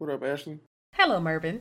What up, Ashley? Hello, Mervin.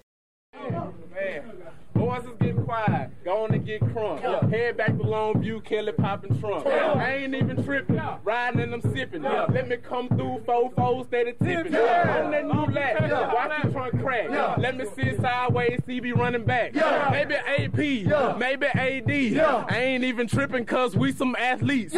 Man, boys is getting quiet. Going to get crunk. Head back to Longview, Kelly popping trunk. I ain't even tripping. Riding and I'm sipping. Let me come through, four four steady tipping. On that new lap, watch the trunk crack. Let me sit sideways, CB running back. Maybe AP, maybe AD. I ain't even tripping cause we some athletes.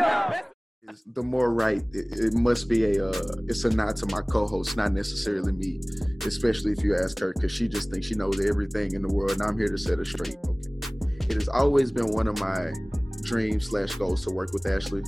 The more right, it, it must be a. Uh, it's a nod to my co-host, not necessarily me. Especially if you ask her, because she just thinks she knows everything in the world, and I'm here to set her straight. Okay. It has always been one of my dreams slash goals to work with Ashley,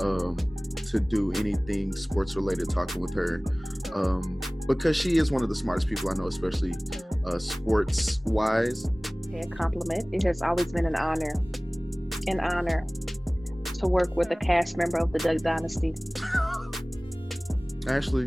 um, to do anything sports related, talking with her, um, because she is one of the smartest people I know, especially uh, sports wise. a compliment. It has always been an honor, an honor to work with a cast member of the Duck Dynasty. Ashley,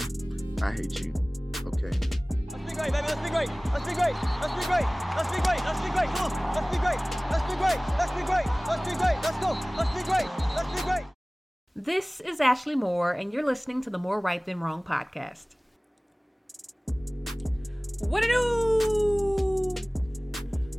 I hate you. Okay. Let's be great, baby. Let's be great. Let's be great. Let's be great. Let's be great. Let's be great. Come on. Let's be great. Let's be great. Let's be great. Let's be great. Let's go. Let's be great. Let's be great. This is Ashley Moore, and you're listening to the More Right Than Wrong podcast. What it do?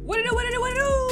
What it do? What it do? What it do?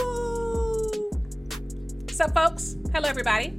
What's up, folks? Hello, everybody.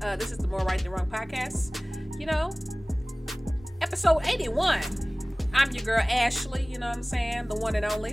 Uh, this is the More Right Than Wrong podcast. You know, episode 81. I'm your girl, Ashley. You know what I'm saying? The one and only.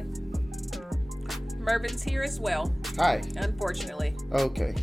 Mervin's here as well, Hi. unfortunately. Okay.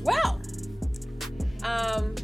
Well, um,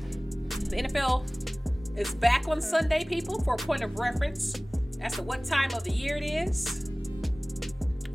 the NFL is back on Sunday, people, for a point of reference as to what time of the year it is.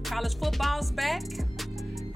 College football's back,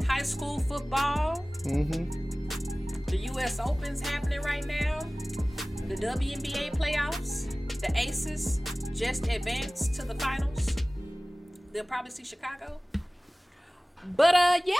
high school football, Mm-hmm. the U.S. Open's happening right now, the WNBA playoffs, the Aces just advanced to the finals. They'll probably see Chicago. But uh, yeah,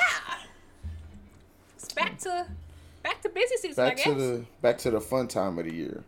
it's back to back to busy season. I Back guess. to the back to the fun time of the year.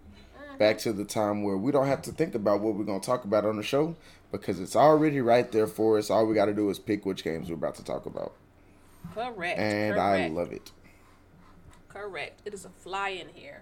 Back to the time where we don't have to think about what we're gonna talk about on the show because it's already right there for us. All we got to do is pick which games we're about to talk about, Correct. and I love it. Correct. It is a fly in here.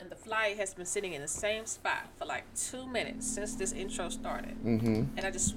And the fly has been sitting in the same spot for like two minutes since this intro started. Mm-hmm. And I just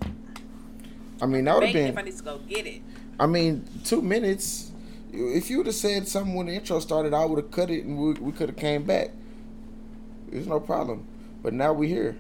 I mean, that would have debating if I been. need to go get it. I mean, two minutes. If you would have said something when the intro started, I would have cut it and we, we could have came back. There's no problem. But now we're here.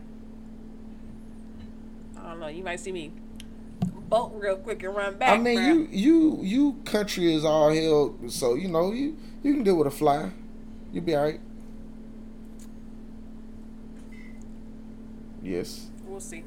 I don't know. You might see me bolt real quick and run back. I mean, bruh. you you you country is all hell, so you know you you can deal with a fly. You'll be all right. Yes. We'll see.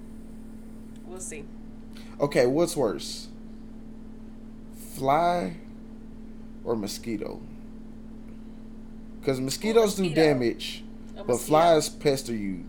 We'll see. Okay, what's worse? Fly or mosquito? Because mosquitoes do damage, A but mosquito. flies pester you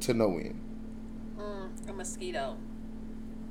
to no end. Mm, a mosquito.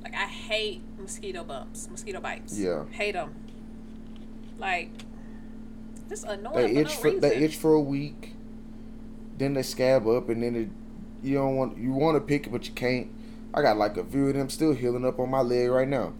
Like I hate mosquito bumps, mosquito bites. Yeah. Hate them. Like, just annoying They for itch no for reason. they itch for a week, then they scab up, and then it, you don't want you want to pick it, but you can't. I got like a few of them still healing up on my leg right now,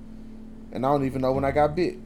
and I don't even know when I got bit.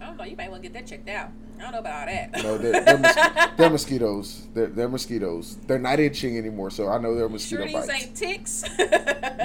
I don't know. You might want to get that checked out. I don't know about all that. No, they're, they're, mos- they're mosquitoes. They're, they're mosquitoes. They're not itching anymore, so I know they're mosquito sure these bites. ain't ticks.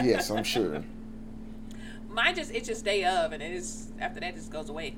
Yes, I'm sure. Mine just itches day of, and it is after that just goes away.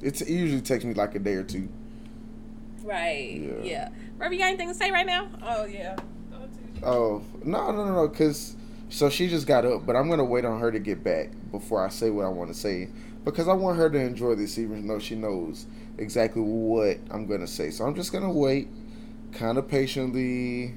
It's, it usually takes me like a day or two. Right. Yeah. Yeah. Ruby, you got anything to say right now? Oh yeah. Oh no no no no! Cause so she just got up, but I'm gonna wait on her to get back before I say what I want to say because I want her to enjoy this, even though she knows exactly what I'm gonna say. So I'm just gonna wait, kind of patiently,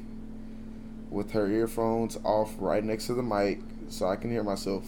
with her earphones off right next to the mic, so I can hear myself.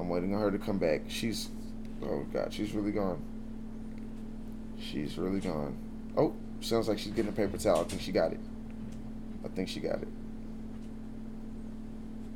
I'm waiting on her to come back. She's, oh god, she's really gone. She's really gone. Oh, sounds like she's getting a paper towel. I think she got it. I think she got it.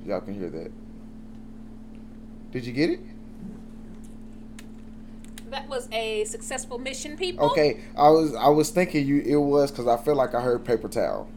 Y'all can hear that. Did you get it? That was a successful mission, people. Okay, I was I was thinking you it was because I feel like I heard paper towel.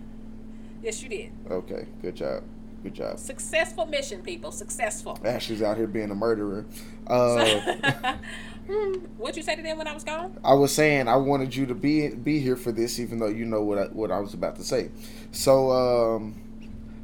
Yes, you did. Okay, good job, good job. Successful mission, people. Successful. Ashley's out here being a murderer. Uh, Hmm, What'd you say to them when I was gone? I was saying I wanted you to be be here for this, even though you know what I, what I was about to say. So um,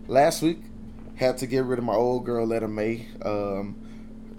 last week Had to get rid of my old girl, Letta May. Um,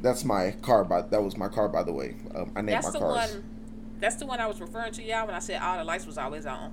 that's my car. By that was my car, by the way. Um, I named That's my the cars, one. That's the one I was referring to y'all when I said all the lights was always on.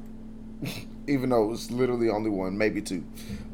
even though it was literally only one, maybe two.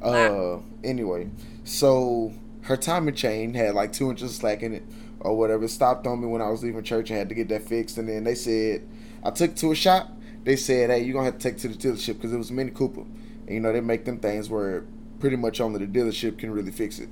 Uh, Wow. anyway, so her timing chain had like two inches of slack in it, or whatever. It stopped on me when I was leaving church. I had to get that fixed, and then they said I took it to a shop. They said, "Hey, you're gonna have to take it to the dealership because it was a Mini Cooper." And you know they make them things where pretty much only the dealership can really fix it.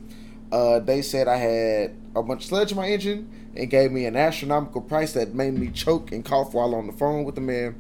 Uh, they said I had a bunch of sludge in my engine and gave me an astronomical price that made me choke and cough while on the phone with the man.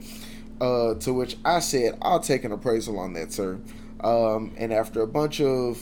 Uh, to which I said, I'll take an appraisal on that, sir. Um, and after a bunch of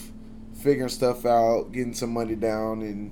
figuring stuff out, getting some money down, and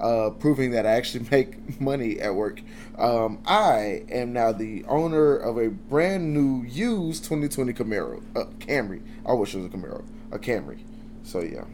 uh, proving that I actually make money at work, um, I am now the owner of a brand new used 2020 Camaro, uh, Camry. I wish it was a Camaro, a Camry. So yeah.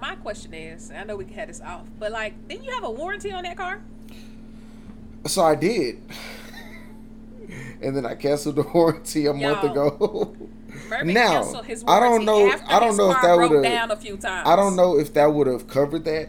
My question is, I know we can have this off, but like, didn't you have a warranty on that car? So I did. and then I canceled the warranty a month ago. Now, I don't know- I don't know if that would've- down a few times. I don't know if that would have covered that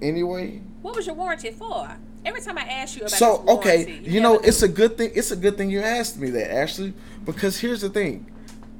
anyway. What was your warranty for? Every time I ask you about So this okay, warranty, you know it's do. a good thing. It's a good thing you asked me that, Ashley, because here's the thing,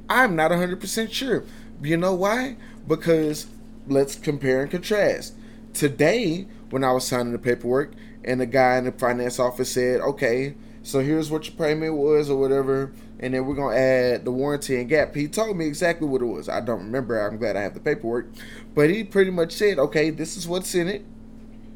I'm not 100 percent sure. You know why? Because let's compare and contrast. Today, when I was signing the paperwork, and the guy in the finance office said, "Okay, so here's what your payment was, or whatever." And then we're gonna add the warranty and gap. He told me exactly what it was. I don't remember. I'm glad I have the paperwork, but he pretty much said, "Okay, this is what's in it.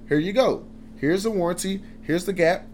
Here you go. Here's the warranty. Here's the gap.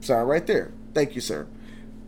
Sign right there. Thank you, sir.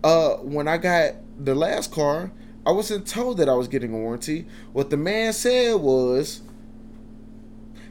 Uh, when I got the last car, I wasn't told that I was getting a warranty. What the man said was,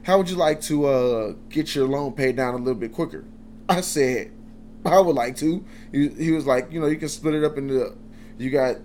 "How would you like to uh get your loan paid down a little bit quicker?" I said, "I would like to." He, he was like, "You know, you can split it up into you got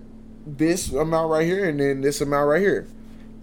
this amount right here and then this amount right here."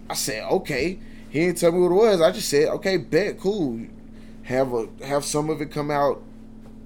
I said, "Okay." He didn't tell me what it was. I just said, "Okay, bet, cool." Have a have some of it come out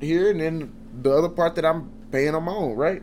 here, and then the other part that I'm paying on my own, right?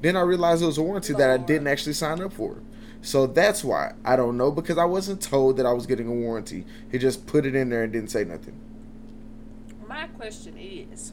Then I realized it was a warranty that I didn't actually sign up for. So that's why I don't know because I wasn't told that I was getting a warranty. He just put it in there and didn't say nothing. My question is,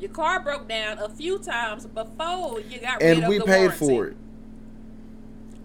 your car broke down a few times before you got rid of And of we the paid warranty. for it.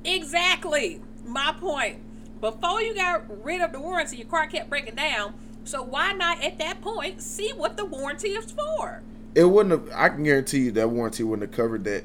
Exactly. My point. Before you got rid of the warranty, your car kept breaking down. So why not at that point see what the warranty is for? It wouldn't have. I can guarantee you that warranty wouldn't have covered that.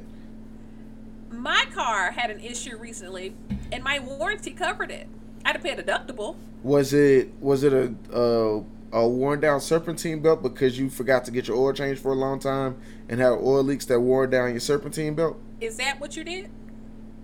My car had an issue recently, and my warranty covered it. I had to pay a deductible. Was it was it a a, a worn down serpentine belt because you forgot to get your oil changed for a long time and had oil leaks that wore down your serpentine belt? Is that what you did?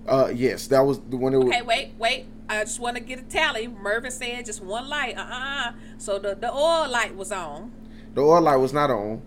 Uh, yes, that was the one. It was. Okay, wait, wait. I just want to get a tally. Mervin said just one light. Uh uh So the, the oil light was on. The oil light was not on.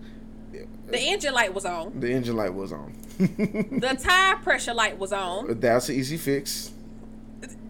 The engine light was on. The engine light was on. The tire pressure light was on. That's an easy fix.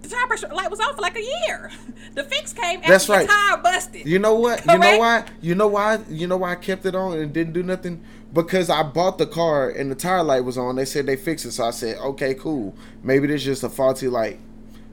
The, tire pressure light was on for like a year. The fix came after That's the tire busted. You know what? You know why? You know why? You know why I kept it on and didn't do nothing? Because I bought the car and the tire light was on. They said they fixed it, so I said, okay, cool. Maybe this just a faulty light.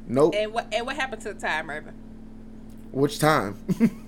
Nope. And what and what happened to the tire, Mervin? Which time?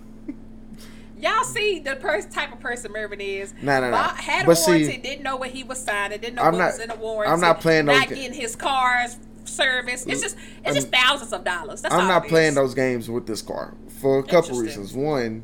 Y'all see the pers- type of person Mervin is. Nah, nah. Bought- Had a But see- didn't know what he was signing, didn't know I'm what not- was in the warranty. I'm not playing Not ga- getting his car's service. It's just it's just thousands of dollars. That's I'm not playing those games with this car for a couple reasons. One,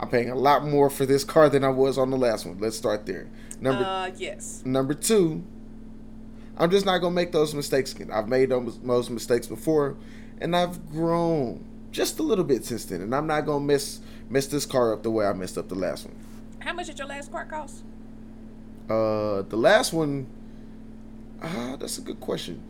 I'm paying a lot more for this car than I was on the last one. Let's start there. Number Uh, yes. Number two, I'm just not gonna make those mistakes again. I've made those, mistakes before, and I've grown just a little bit since then. And I'm not gonna mess mess this car up the way I messed up the last one. How much did your last car cost? Uh, the last one, ah, that's a good question.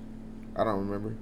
I don't remember.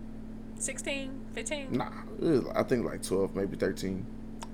16, 15, Nah, ugh, I think like 12, maybe 13.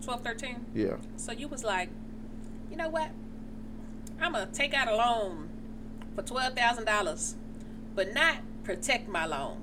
12, 13? Yeah. So you was like, you know what? I'm gonna take out a loan for twelve thousand dollars, but not protect my loan.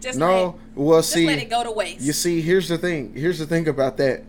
Just No, let, well, just see, let it go to waste. You see, here's the thing. Here's the thing about that.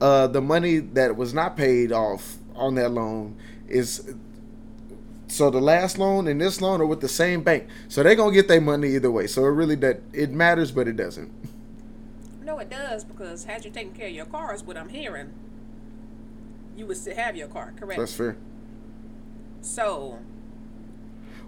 Uh, the money that was not paid off on that loan is so the last loan and this loan are with the same bank, so they're gonna get their money either way. So it really that it matters, but it doesn't. No, it does because had you taken care of your car, is what I'm hearing. You would still have your car, correct? That's fair. so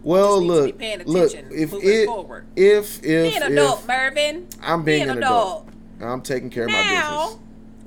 Well, just need to be look, look. If it, forward. if be if an adult, if Mervin. I'm Be being an an adult. adult, I'm taking care of my Now, business.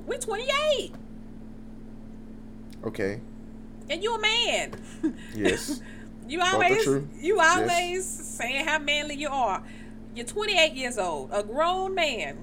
we're 28, Okay. And you a man. Yes. You always, you Yes. always saying how manly you are. You're 28 years old, a grown man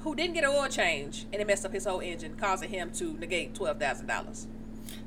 who didn't get an oil change, and it messed up his whole engine, causing him to negate twelve thousand dollars.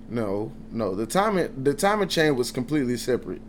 No, no. The timing, the timing chain was completely separate.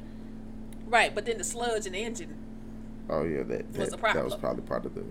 Right, but then the sludge in the engine. Oh yeah, that Was that, the problem. that was probably part of the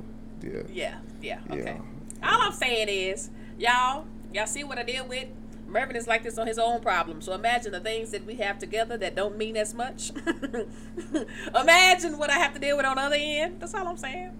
yeah. Yeah, yeah, Yeah. okay. All I'm saying is, y'all, y'all see what I did with. Mervin is like this on his own problem. So imagine the things that we have together that don't mean as much. imagine what I have to deal with on the other end. That's all I'm saying.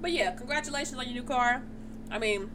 But yeah, congratulations on your new car. I mean,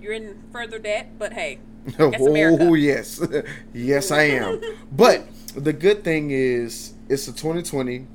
you're in further debt, but hey, oh yes, yes I am. but the good thing is it's a 2020,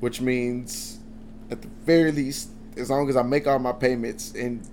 which means at the very least, as long as I make all my payments and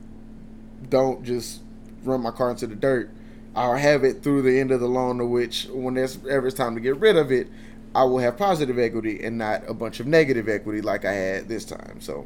don't just run my car into the dirt, I'll have it through the end of the loan. To which, when there's ever it's time to get rid of it, I will have positive equity and not a bunch of negative equity like I had this time. So,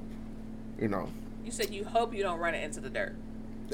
you know, You said you hope you don't run it into the dirt.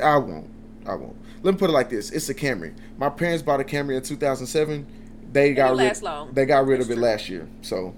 I won't. I won't. Let me put it like this: It's a Camry. My parents bought a Camry in 2007. They got rid. last long. They got rid That's of it true. last year. So,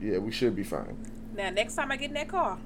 yeah, we should be fine. Now, next time I get in that car,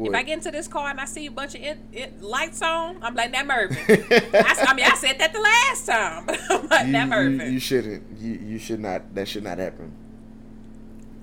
What? if I get into this car and I see a bunch of it, it, lights on, I'm like, that Mervin. I, I mean, I said that the last time, but I'm like, you, that Mervin. you shouldn't. You, you should not. That should not happen.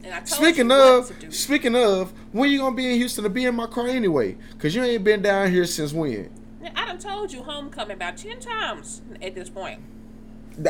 and I told Speaking you of, speaking of, when you gonna be in Houston to be in my car anyway? Cause you ain't been down here since when? I done told you homecoming about 10 times at this point.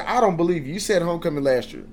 I don't believe you. You said homecoming last year.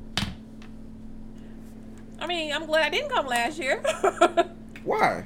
I mean, I'm glad I didn't come last year. Why?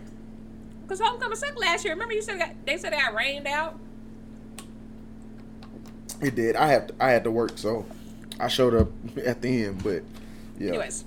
Because homecoming sucked last year. Remember you said got, they said it got rained out? It did. I had to, I had to work, so I showed up at the end. But yeah, Anyways,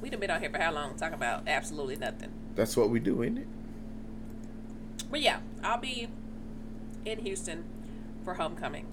we done been out here for how long talking about absolutely nothing. that's what we do, isn't it? But yeah, I'll be in Houston for homecoming.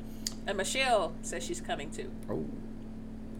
And Michelle says she's coming too. Oh.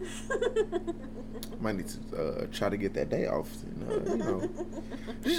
Might need to uh, try to get that day off. And, uh, you know,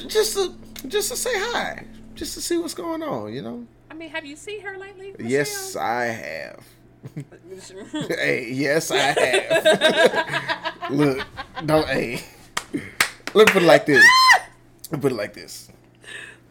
just, to just to say hi, just to see what's going on. You know. I mean, have you seen her lately? Yes, I have. hey, yes, I have. Look, don't. Hey, let me put it like this. Let me put it like this.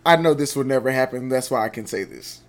I know this will never happen. That's why I can say this.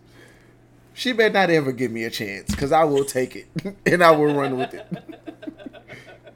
She better not ever give me a chance, because I will take it and I will run with it.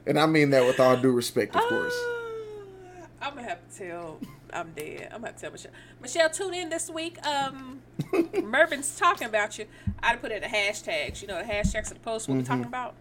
And I mean that with all due respect, of course. I'm gonna have to tell. I'm dead. I'm gonna have to tell Michelle. Michelle, tune in this week. Um, Mervin's talking about you. I'd put it in the hashtags. You know, the hashtags of the post. What Mm-hmm. talking about?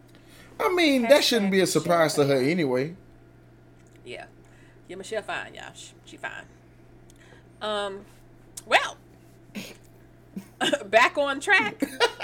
I mean, that shouldn't be a surprise to her anyway. Yeah, yeah. Michelle, fine, y'all. She, she fine. Um, well, back on track.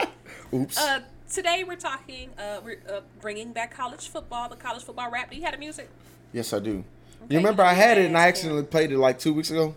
Oops. Uh, today we're talking. Uh, we're uh, bringing back college football. The college football wrap. Do you have the music? yes, I do. Okay, you remember I had it and I accidentally played it like two weeks ago?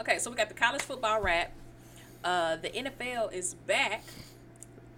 Okay, so we got the college football wrap. Uh, the NFL is back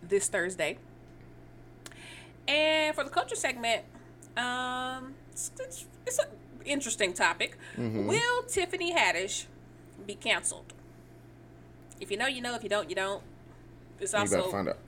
this Thursday. And for the culture segment, um, it's, it's, it's an interesting topic. Mm-hmm. Will Tiffany Haddish be canceled? If you know, you know. If you don't, you don't. It's You better also find out.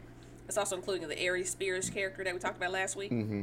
It's also including the Aries Spears character that we talked about last week. Mm-hmm.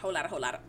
Whole lot of, whole lot of.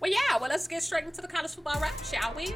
Well, yeah. Well, let's get straight into the college football wrap, shall we?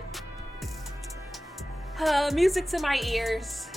Uh, music to my ears.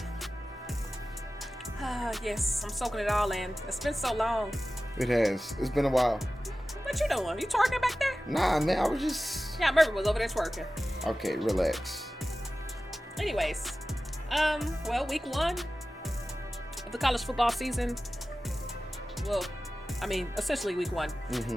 Uh, yes, I'm soaking it all in. It's been so long. It has. It's been a while. What you doing? You twerking back there? Nah, man, I was just Yeah, Mervin was over there twerking. okay. Relax. Anyways, um, well, week one of the college football season. Well, I mean, essentially week one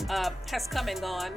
uh, has come and gone,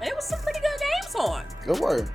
and it was some pretty good games on. Good word.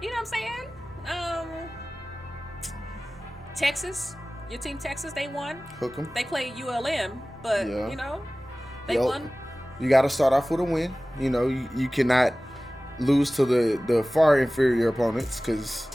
You know what I'm saying? Um, Texas, your team Texas, they won. Hook them. They played ULM, but Yeah. you know, they Yo, won. You got to start off with a win. You know, you, you cannot lose to the the far inferior opponents because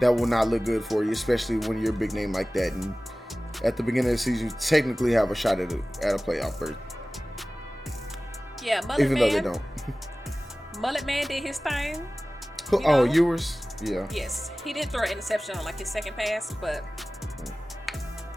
that will not look good for you, especially when you're a big name like that. And at the beginning of the season, you technically have a shot at a, at a playoff berth, Yeah, Mullet even though Man. they don't. Mullet Man did his thing. oh, You know? Ewers, yeah. Yes, he did throw an interception on like his second pass, but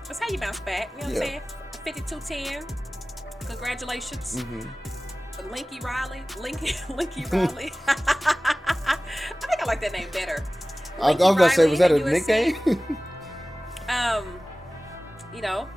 that's how you bounce back. You know what Yeah. I'm saying? 52-10. Congratulations. hmm Linky Riley. Linky Linky Riley. I think I like that name better. I, I was gonna say, was that a USC. nickname? Um, you know,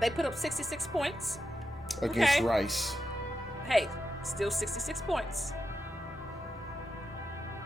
they put up 66 points. Against Okay. Rice. Hey, still 66 points.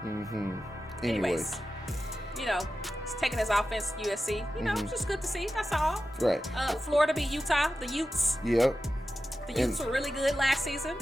Mm hmm Anyway, Anyways, you know, it's taking his offense USC. You know, Mhm. just good to see. That's all. right. Uh, Florida beat Utah. The Utes. Yep. The And- Utes were really good last season.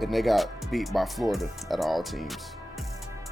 And they got beat by Florida at all teams,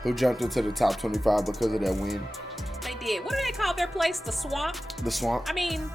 who jumped into the top 25 because of that win. Did. What do they call their place? The Swamp. The Swamp. I mean,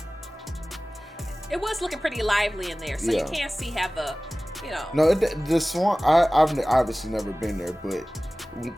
it was looking pretty lively in there, so Yeah. you can't see how the, you know. No, it, the Swamp. I, I've obviously never been there, but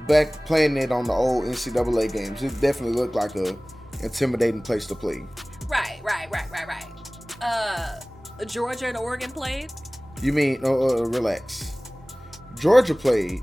back playing it on the old NCAA games, it definitely looked like a intimidating place to play. Right, right, right, right, right. Uh, Georgia and Oregon played. You mean? Uh, relax. Georgia played,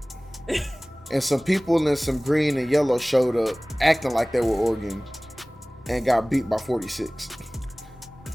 and some people in some green and yellow showed up acting like they were Oregon, and got beat by 46.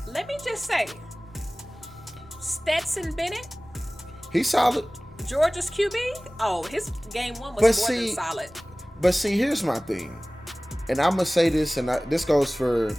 Let me just say, Stetson Bennett, He's solid. Georgia's QB. Oh, his game one was But more see- than solid. But see, here's my thing, and I'm gonna say this, and I, this goes for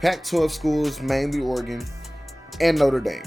Pac-12 schools, mainly Oregon and Notre Dame.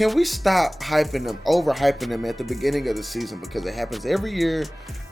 Can we stop hyping them, overhyping them at the beginning of the season because it happens every year,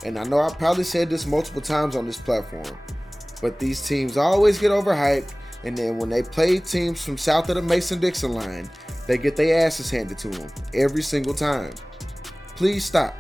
and I know I probably said this multiple times on this platform, but these teams always get overhyped, and then when they play teams from south of the Mason-Dixon line, they get their asses handed to them every single time. Please stop.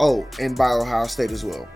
Oh, and by Ohio State as well.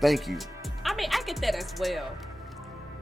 Thank you. I mean, I get that as well.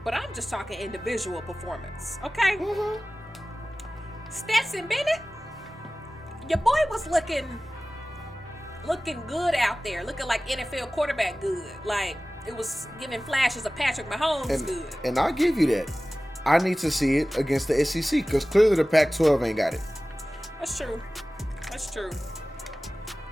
But I'm just talking individual performance, okay? Mm-hmm. Stetson Bennett, your boy was looking looking good out there, looking like NFL quarterback good. Like it was giving flashes of Patrick Mahomes And, good. and I'll give you that. I need to see it against the SEC because clearly the Pac-12 ain't got it. That's true. That's true.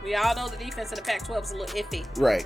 We all know the defense in the Pac-12 is a little iffy. Right.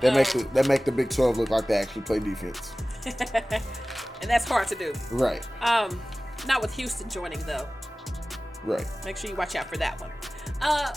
That makes it, that make the Big 12 look like they actually play defense. and that's hard to do. Right. Um, not with Houston joining though. Right. Make sure you watch out for that one. Uh,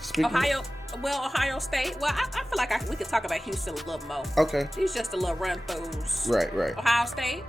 Speaking Ohio, well, Ohio State. Well, I, I feel like I, we could talk about Houston a little more. Okay. He's just a little run throughs. Right. Right. Ohio State.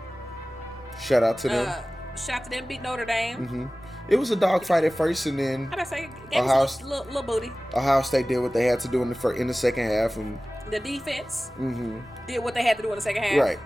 Shout out to them. Uh, shout to them beat Notre Dame. hmm It was a dogfight at first, and then about say Ohio little, little, booty. Ohio State did what they had to do in the fir- in the second half, and The defense hmm did what they had to do in the second half. right.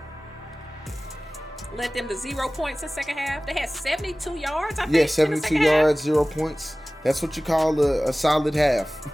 Led them to zero points in the second half. They had 72 yards. I think. Yeah, in the 72 second half. yards, zero points. That's what you call a, a solid half.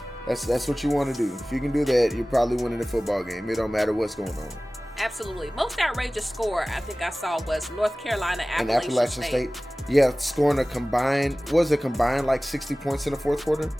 that's that's what you want to do. If you can do that, you're probably winning the football game. It don't matter what's going on. Absolutely. Most outrageous score I think I saw was North Carolina And Appalachian, Appalachian State. State, yeah, scoring a combined was it combined like 60 points in the fourth quarter?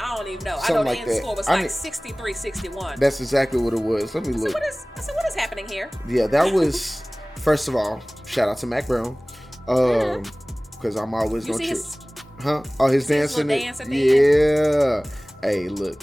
I don't even know. I know Something the like end that. score was I like need- 63 61. That's exactly what it was. Let me So look. what is I said, what is happening here? Yeah, that was first of all, shout out to Mack Brown. Um because I'm always You gonna his Huh? Oh, his dancing. dance yeah. Hey, look,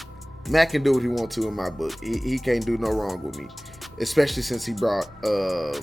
Mac can do what he wants to in my book. He, he can't do no wrong with me, especially since he brought uh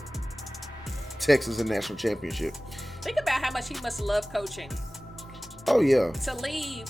Texas a national championship. think about how much he must love coaching Oh yeah, to leave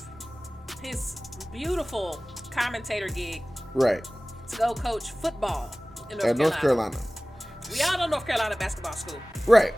his beautiful commentator gig right. to go coach football in North, At North Carolina, We all know North Carolina basketball school. right.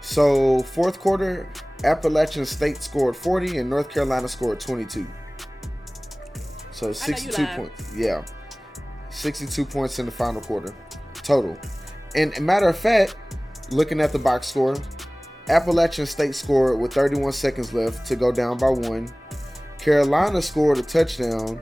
So fourth quarter, Appalachian State scored 40 and North Carolina scored 22. So 62 points. Yeah. 62 points in the final quarter total. And matter of fact, looking at the box score, Appalachian State scored with 31 seconds left to go down by one. Carolina scored a touchdown,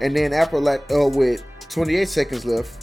and then Appalachian uh, with 28 seconds left,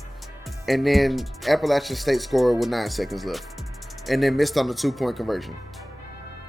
and then Appalachian State scored with nine seconds left, and then missed on the two point conversion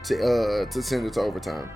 to uh to send it to overtime.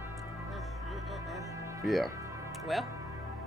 Yeah. Well,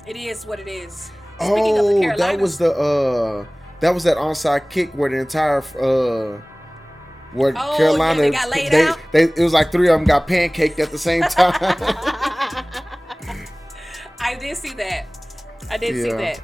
it is what it is. Speaking of the Oh, that was the uh, that was that onside kick where the entire uh, where Oh, yeah, Carolina they got laid they, out? they it was like three of them got pancaked at the same time. I did see that. I did see that.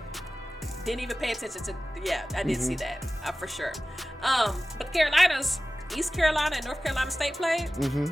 Didn't even pay attention to. Yeah, I did Mm-hmm. see that uh, for sure. Um, but Carolinas, East Carolina and North Carolina State played. hmm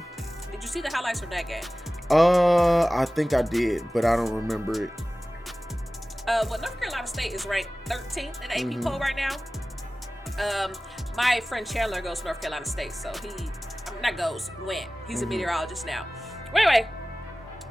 Did you see the highlights from that game? Uh, I think I did, but I don't remember it. Uh, well, North Carolina State is ranked 13th in the AP Mhm. poll right now. Um, my friend Chandler goes to North Carolina State, so he, I mean, not goes, went. He's a Mhm. meteorologist now. Anyway,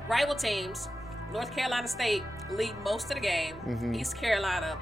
rival teams. North Carolina State lead most of the game. Mhm. East Carolina,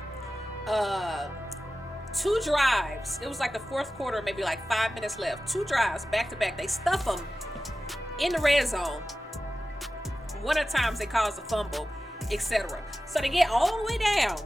uh, two drives. It was like the fourth quarter, maybe like five minutes left. Two drives back to back. They stuff them in the red zone. One of the times they cause a fumble, etc. So they get all the way down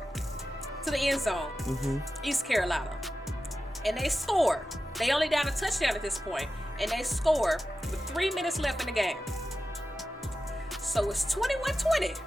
to the end zone, hmm East Carolina, and they score. They only down a touchdown at this point, and they score with three minutes left in the game. So it's 21-20.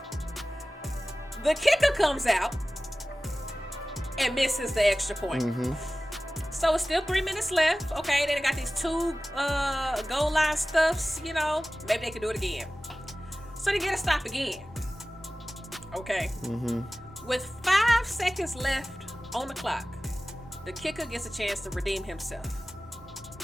The kicker comes out and misses the extra point. hmm So it's still three minutes left. Okay, then they got these two uh, goal line stuffs. You know, maybe they can do it again. So they get a stop again. Okay, hmm with five seconds left on the clock, the kicker gets a chance to redeem himself.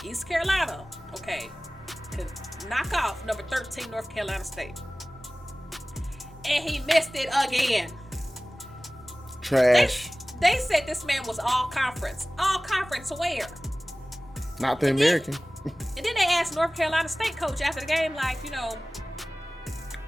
East Carolina, okay, could knock off number 13 North Carolina State. And he missed it again. Trash. they said this man was all conference. All conference where? Not the American. And then they asked North Carolina State coach after the game, like, you know,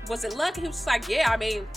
was it lucky? He was just like, yeah, I mean,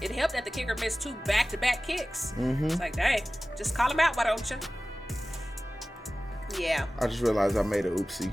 it helped that the kicker missed two back to back kicks. hmm It's like, dang, just call him out, why don't you? Yeah. I just realized I made a oopsie.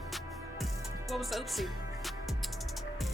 What was the oopsie?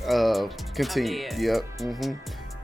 Uh, continue. yeah. Yep. hmm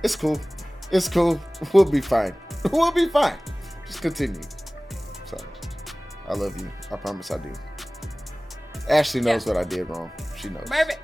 It's cool. It's cool. We'll be fine. We'll be fine. Just continue. Sorry. I love you. I promise I do. Ashley knows Yeah. what I did wrong. She knows. Mervin.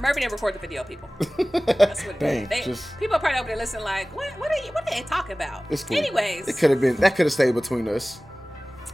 Mervin didn't record the video, people. That's what it Dang, is. They, just people are probably over there listening, like, what? What are you? What are they talking about? it's cool. Anyways, it could have been that could have stayed between us.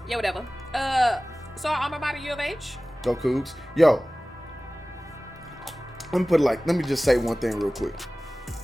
yeah, whatever. Uh, so our alma mater, U of H. Go Cougs. Yo. Let me put it like let me just say one thing real quick.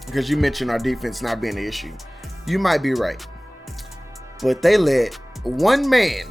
Because you mentioned our defense not being an issue. You might be right. But they let one man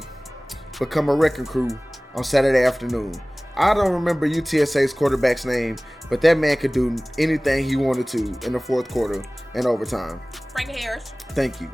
become a wrecking crew on Saturday afternoon. I don't remember UTSA's quarterback's name, but that man could do anything he wanted to in the fourth quarter and overtime. Frank Harris. Thank you.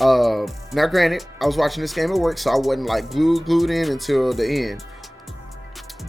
Uh, now, granted, I was watching this game at work, so I wasn't like glued glued in until the end.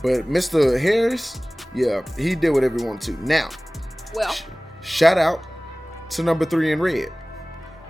But Mr. Harris, yeah, he did whatever he wanted to. Now, Well, shout out to number three in red,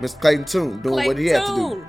Mr. Clayton Tune, doing what he had to do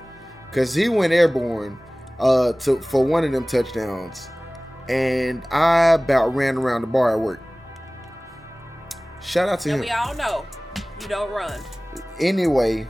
because he went airborne uh to for one of them touchdowns, and I about ran around the bar at work. Shout out to And him. we all know you don't run. Anyway,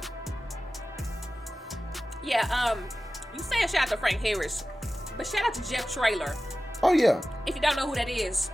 Yeah, um, you saying shout out to Frank Harris, but shout out to Jeff Traylor. oh yeah, If you don't know who that is,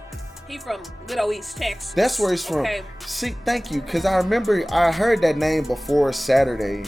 he from good old East Texas. That's where he's from. Okay. See, thank you, because I remember I heard that name before Saturday,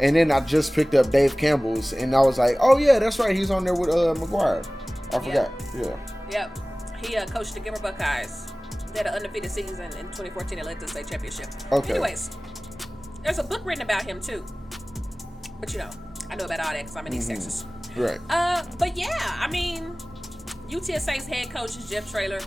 and then I just picked up Dave Campbell's, and I was like, oh yeah, that's right, he's on there with uh McGuire. I forgot. Yeah. Yep. He uh, coached the Gilmer Buckeyes. They had an undefeated season in 2014 and led to the state championship. Okay. Anyways, there's a book written about him too. But you know, I know about all that because I'm in East Mhm. Texas. Right. Uh, but yeah, I mean, UTSA's head coach is Jeff Traylor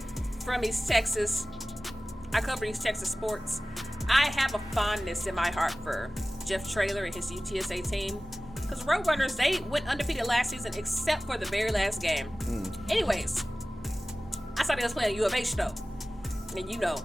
from East Texas. I cover East Texas sports. I have a fondness in my heart for Jeff Traylor and his UTSA team. Because Roadrunners, they went undefeated last season except for the very last game. Anyways, I saw they was playing U of H though. And you know,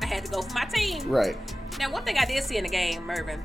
I had to go for my team. Right. Now, one thing I did see in the game, Mervin,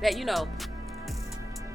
that you know,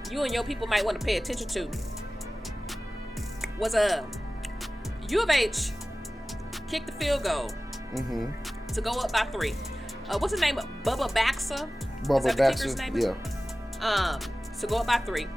you and your people might want to pay attention to, was a uh, U of H kicked the field goal Mm-hmm. to go up by three. Uh, what's his name? Of Bubba Baxa. Is Bubba that the kicker's name? Yeah. Um, to go up by three.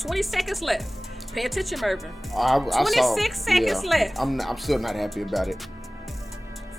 Twenty seconds left. Pay attention, Mervin. I, I saw, 26 seconds yeah. left. I'm I'm still not happy about it.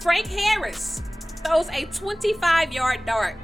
Frank Harris throws a 25 yard dart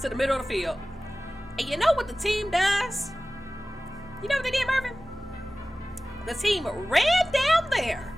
to the middle of the field. And you know what the team does? You know what they did, Mervin? The team ran down there.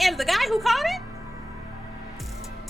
And the guy who caught it,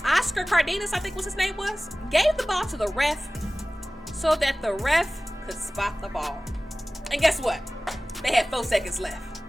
Oscar Cardenas, I think was his name was, gave the ball to the ref so that the ref could spot the ball. And guess what? They had four seconds left.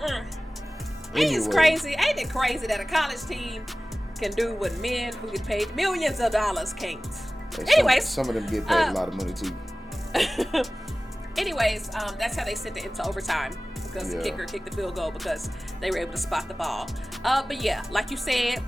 Mm. Ain't it crazy? Ain't it crazy that a college team can do what men who get paid millions of dollars can't? Hey, some- Anyways, some, of them get paid uh, a lot of money too. Anyways, um, that's how they sent it into overtime because the kicker kicked the field goal because they were able to spot the ball. Uh, but yeah, like you said,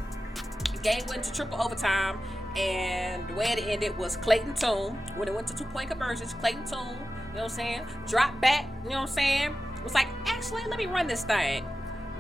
game went to triple overtime, and the way it ended was Clayton Tune when it went to two point conversions. Clayton Tune, you know what I'm saying, dropped back, you know what I'm saying, was like, actually, let me run this thing.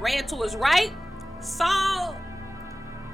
Ran to his right, saw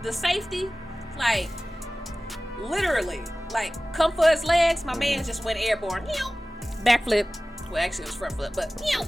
the safety, like literally, like come for his legs. My man just went airborne. Meow. Backflip. Well, actually, it was front flip, but meow.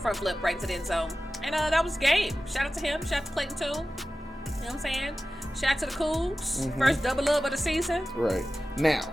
front flip right to the end zone. And uh, that was game. Shout out to him. Shout out to Clayton too. You know what I'm saying? Shout out to the Cools. First double up of the season. Right. Now,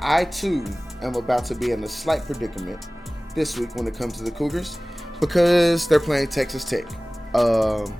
I too am about to be in a slight predicament this week when it comes to the Cougars because they're playing Texas Tech, um,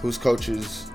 whose coaches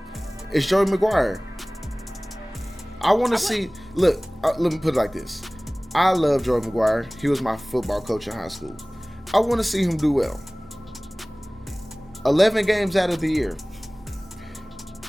is Joey McGuire. I want to see. Look, uh, let me put it like this. I love Joey McGuire. He was my football coach in high school. I want to see him do well. 11 games out of the year.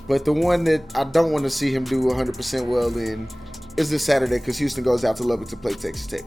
But the one that I don't want to see him do 100% well in is this Saturday because Houston goes out to Lubbock to play Texas Tech.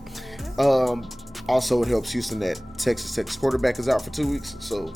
Um, also, it helps Houston that Texas Tech's quarterback is out for two weeks, so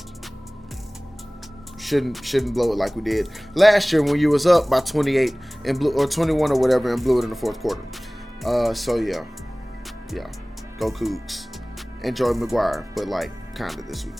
shouldn't shouldn't blow it like we did last year when you was up by 28 and blew or 21 or whatever and blew it in the fourth quarter. Uh, so yeah, yeah, go Cougs. Enjoy McGuire, but like kind of this week.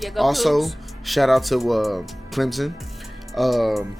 Yeah, Also, Cougs. shout out to uh, Clemson. Um,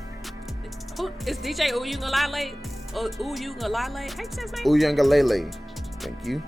Who is DJ Uyunglele? Uh, Uyunglele? How you say his name? Uyangalele. Thank you.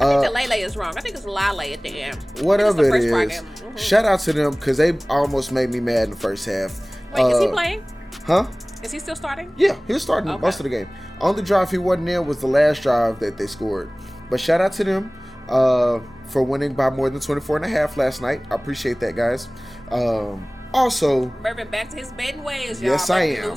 I Uh, think the Lele is wrong. I think it's Lale at the end. whatever the it is. Mhm. shout out to them because they almost made me mad in the first half. Wait, is he Uh, playing? Huh? Is he still starting? Yeah, he was starting Okay. most of the game. Only drive he wasn't in was the last drive that they scored. But shout out to them uh, for winning by more than 24 and a half last night. I appreciate that, guys. Um, also, Mervin back to his betting ways, y'all. yes, I am.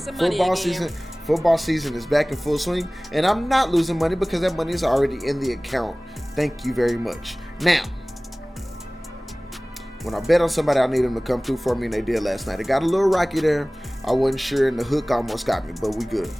Football season. Football season is back in full swing, and I'm not losing money because that money is already in the account. Thank you very much. Now, when I bet on somebody, I need them to come through for me, and they did last night. It got a little rocky there. I wasn't sure, and the hook almost got me, but we good.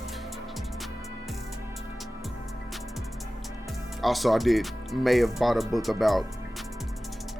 Also, I did may have bought a book about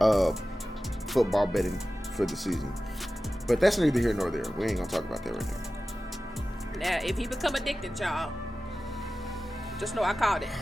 uh, football betting for the season, but that's neither here nor there. We ain't gonna talk about that right now. Now, if he become addicted, y'all, just know I called it.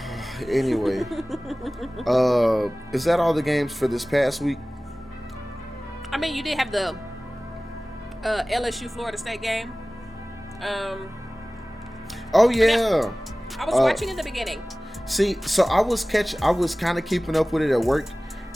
Anyway, uh, is that all the games for this past week? I mean, you did have the uh, LSU Florida State game. Um, Oh yeah. I was Uh, watching in the beginning. See, so I was catch, I was kind of keeping up with it at work,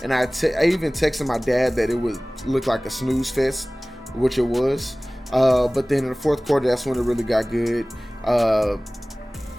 and I te- I even texted my dad that it would look like a snooze fest, which it was. Uh, but then in the fourth quarter, that's when it really got good. Uh,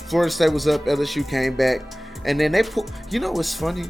Florida State was up, LSU came back, and then they put. You know what's funny?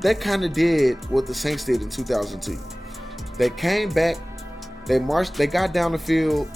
They kind of did what the Saints did in 2002. They came back, they marched, they got down the field,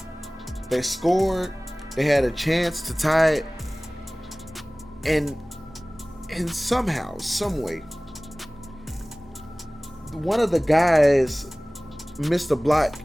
they scored, they had a chance to tie it, and and somehow, some way, one of the guys missed a block,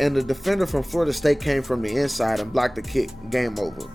and the defender from Florida State came from the inside and blocked the kick. Game over.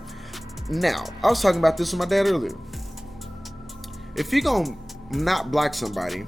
Now, I was talking about this with my dad earlier. If you're gonna not block somebody,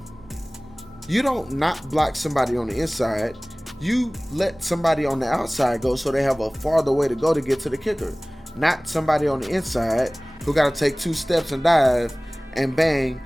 you don't not block somebody on the inside. You let somebody on the outside go so they have a farther way to go to get to the kicker. Not somebody on the inside who got to take two steps and dive and bang,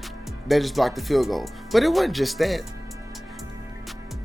they just blocked the field goal. But it wasn't just that.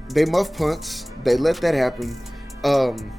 They muff punts. They let that happen. Um,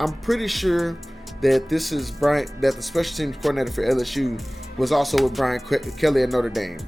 I'm pretty sure that this is Brian, that the special teams coordinator for LSU was also with Brian Ke- Kelly at Notre Dame.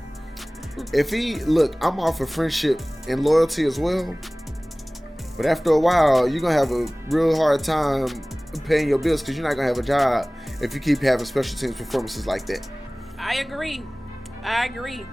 If he look, I'm off of friendship and loyalty as well. But after a while, you're gonna have a real hard time paying your bills because you're not gonna have a job if you keep having special teams performances like that. I agree. I agree.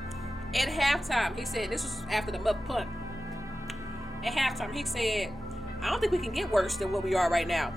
At halftime, he said this was after the muff punt. At halftime, he said, "I don't think we can get worse than what we are right now."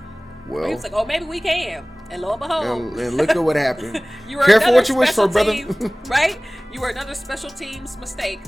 Well, he was like, "Oh, maybe we can." And lo and behold, and, and look at what happened. you were Careful what you wish for, brother. right? You were another special teams mistake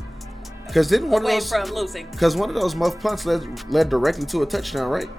Because didn't one of those from losing. because one of those muff punts led led directly to a touchdown, right?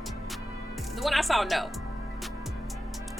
The one I saw, no.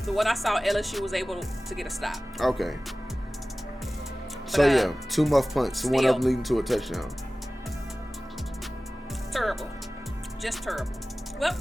The one I saw, LSU was able to get a stop. Okay. So uh, yeah, two muff punts, one of them leading to a touchdown. Terrible. Just terrible. Well,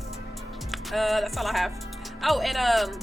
uh, that's all I have. Oh, and um,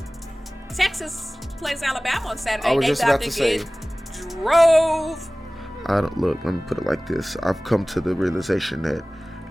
Texas plays Alabama on Saturday. I was they just about to to say. drove. I don't look. Let me put it like this: I've come to the realization that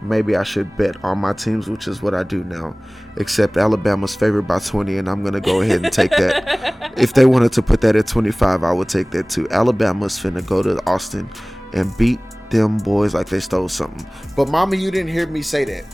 maybe I should bet on my teams, which is what I do now. Except Alabama's favored by 20, and I'm gonna go ahead and take that. if they wanted to put that at 25, I would take that too. Alabama's finna go to Austin and beat them boys like they stole something. But Mama, you didn't hear me say that.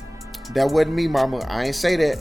That wasn't me, Mama. I ain't say that.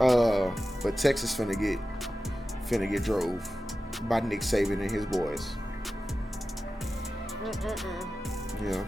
Uh, but Texas finna get finna get drove by Nick Saban and his boys. Yeah.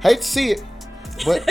Hate to see it, but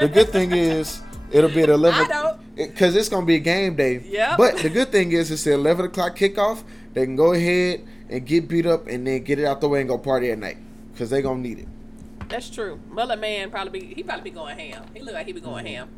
the good thing is it'll be at I eleven because it's gonna be a game day. Yep. But the good thing is it's the eleven o'clock kickoff. They can go ahead and get beat up and then get it out the way and go party at night because they gonna need it. That's true. Mullet Man probably be, he probably be going ham. He look like he be going Mm-hmm. ham.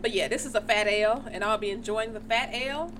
But yeah, this is a fat ale, and I'll be enjoying the fat ale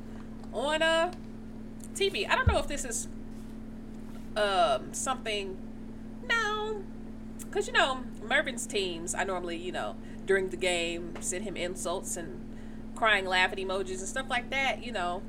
on uh TV. I don't know if this is um something. No, because you know Mervin's teams. I normally you know during the game send him insults and crying laughing emojis and stuff like that. You know.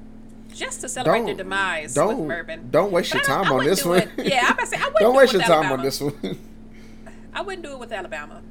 Just to celebrate their demise don't with Mervin. don't waste But your time on this do one. it. Yeah, I'm about to say I wouldn't don't do waste your time on this one. I wouldn't do it with Alabama.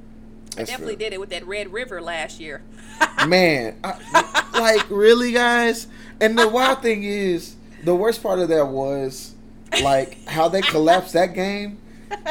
That's Definitely did it with that Red River last year. Man, I, like really, guys. And the wild thing is, the worst part of that was like how they collapsed that game.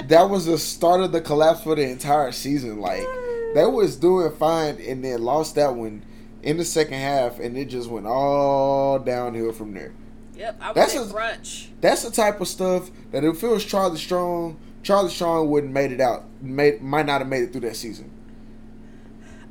That was the start of the collapse for the entire season. Like they was doing fine and then lost that one in the second half, and it just went all downhill from there. Yep, I was That's at a- brunch. That's the type of stuff that if it was Charlie Strong, Charlie Strong wouldn't made it out. Made might not have made it through that season.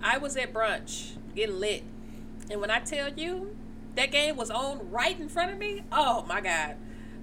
I was at brunch getting lit, and when I tell you that game was on right in front of me, oh my god,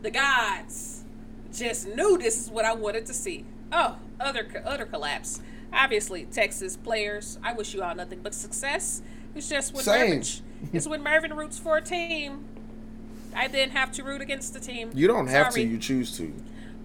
the gods just knew this is what I wanted to see. Oh, other utter collapse. Obviously, Texas players. I wish you all nothing but success. It's just when Same. Mervin, it's when Mervin roots for a team. I didn't have to root against the team. You don't have Sorry. to. You choose to.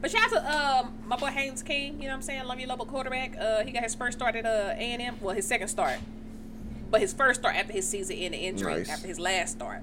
But shout out to um, my boy Haynes King. You know what I'm saying? Love your local quarterback. Uh, he got his first start at uh, A&M. Well, his second start. But his first start after his season in the injury, Nice. after his last start.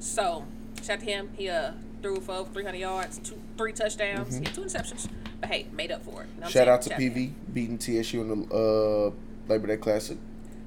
So, shout out to him. He uh, threw for over 300 yards, two, three touchdowns, had two interceptions. But hey, made up for it. You know Shout saying? out to Shout PV beating TSU in the uh, Labor Day Classic.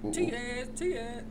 Ooh, ooh. T.S. T.S.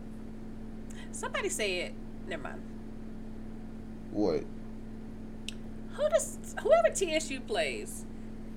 Somebody said, never mind. What? Who does whoever TSU plays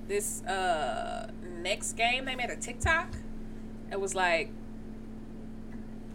this uh next game they made a TikTok. It was like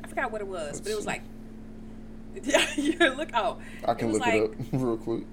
I forgot what it was, but it was like yeah, you look oh I can look like, it up real quick.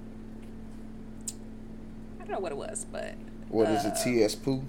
I don't know what it was, but What is uh, it? TS Poo?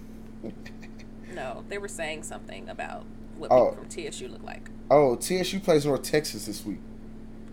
No, they were saying something about what Oh. people from TSU look like. Oh, TSU plays North Texas this week.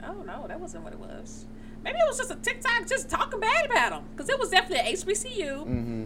Oh no, that wasn't what it was. Maybe it was just a TikTok just talking bad about them because it was definitely HBCU. Mm-hmm.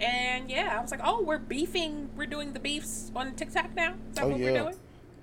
And yeah, I was like, oh, we're beefing. We're doing the beefs on TikTok now. Is that Oh, what we're yeah. doing?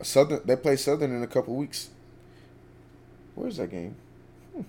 Southern. They play Southern in a couple weeks. Where's that game? Hmm.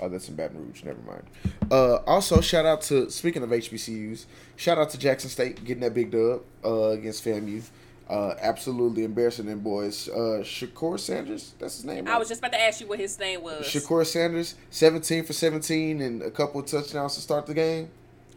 Oh, that's in Baton Rouge. Never mind. Uh, also, shout out to speaking of HBCUs, shout out to Jackson State getting that big dub uh, against FAMU. Uh, absolutely embarrassing them boys. Uh, Shedeur Sanders, that's his name. I was just about to ask you what his name was. Shedeur Sanders, seventeen for seventeen and a couple of touchdowns to start the game.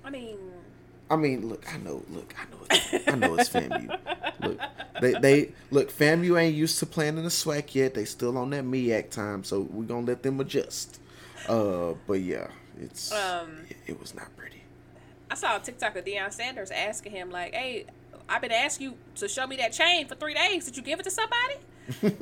I mean, I mean, look, I know, look, I know, it's, I know it's FAMU. Look, they, they look, FAMU ain't used to playing in the SWAC yet. They still on that MEAC time, so we're gonna let them adjust. Uh, but yeah, it's Um, it, it was not pretty. I saw a TikTok of Deion Sanders asking him like, "Hey, I've been asking you to show me that chain for three days. Did you give it to somebody?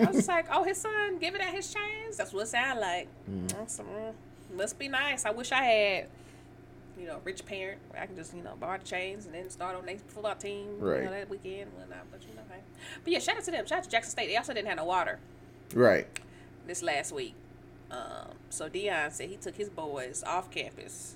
I was just like, oh, his son giving out his chains. That's what it sounded like. Mm. Like, mm, must be nice. I wish I had, you know, a rich parent where I can just, you know, borrow the chains and then start on next football team, you Right. know, that weekend and whatnot. But you know, hey. But yeah, shout out to them. Shout out to Jackson State. They also didn't have no water Right. this last week. Um, so Deion said he took his boys off campus,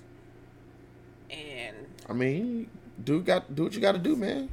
and I mean, do got do what you got to do, man.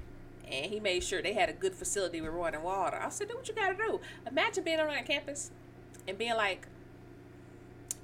And he made sure they had a good facility with running water. I said, do what you got to do. Imagine being on that campus and being like,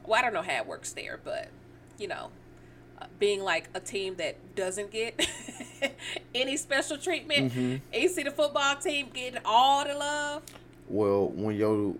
well, I don't know how it works there, but you know, uh, being like a team that doesn't get any special treatment. Mm-hmm. You see the football team getting all the love. Well, when your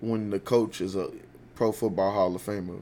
when the coach is a pro football Hall of Famer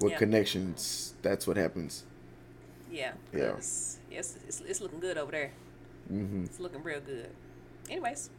with Yeah. connections, that's what happens. Yeah. Yeah. 'cause It's, it's, it's looking good over there. Hmm It's looking real good. Anyways,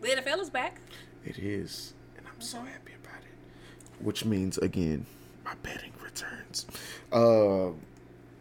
the NFL is back. It is, and I'm so happy about it. Which means again, my betting returns. Uh,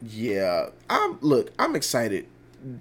yeah, I'm look. I'm excited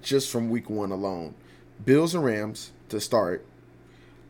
just from week one alone. Bills and Rams to start.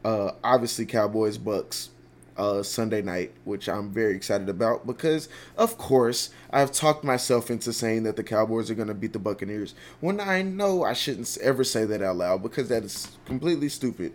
Uh, obviously Cowboys Bucks. Uh, Sunday night, which I'm very excited about because, of course, I've talked myself into saying that the Cowboys are going to beat the Buccaneers when I know I shouldn't ever say that out loud because that is completely stupid.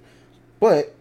But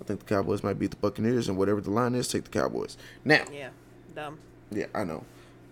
I think the Cowboys might beat the Buccaneers, and whatever the line is, take the Cowboys. Now, Yeah. Dumb. yeah, I know.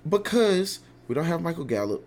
Because we don't have Michael Gallup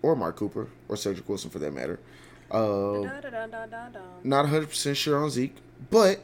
or Mark Cooper or Cedric Wilson for that matter. Uh, not 100% sure on Zeke, but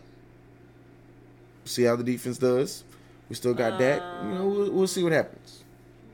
see how the defense does. We still got that. You know, we'll, we'll see what happens.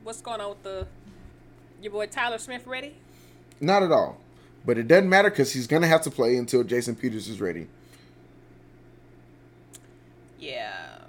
What's going on with the your boy Tyler Smith ready? Not at all. But it doesn't matter because he's going to have to play until Jason Peters is ready. Yeah.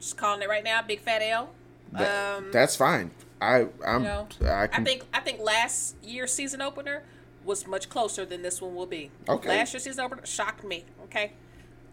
Just calling it right now, Big Fat L. That- um, that's fine. I I'm you know, I I, think I think last year's season opener was much closer than this one will be. Okay. Last year's season opener shocked me. Okay.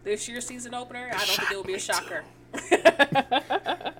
This year's season opener, I don't think it will be a shocker.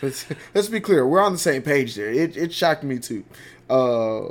Let's, let's be clear. We're on the same page there. It, it shocked me too. Uh,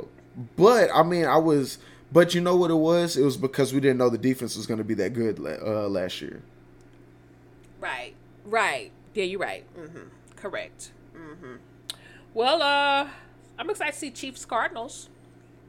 but I mean, I was. But you know what it was? It was because we didn't know the defense was going to be that good uh, last year. Right. Right. Yeah, you're right. hmm Correct. hmm Well, uh, I'm excited to see Chiefs Cardinals.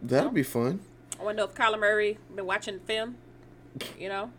That'll be fun. I want to know if Kyler Murray been watching film. You know.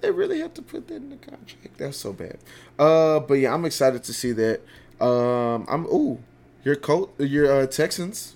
They really have to put that in the contract. That's so bad. Uh, but yeah, I'm excited to see that. Um, I'm ooh, your coat, your uh, Texans.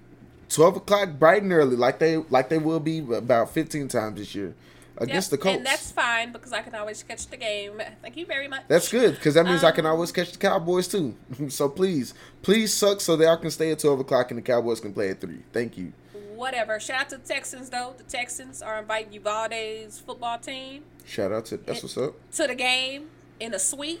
Twelve o'clock, bright and early, like they like they will be about fifteen times this year against Yep, the Colts. And that's fine because I can always catch the game. Thank you very much. That's good because that means I can Um, always catch the Cowboys too. so please, please suck so that I can stay at twelve o'clock and the Cowboys can play at three. Thank you. Whatever. Shout out to the Texans though. The Texans are inviting Uvalde's football team Shout out to that's what's up. to the game in a suite.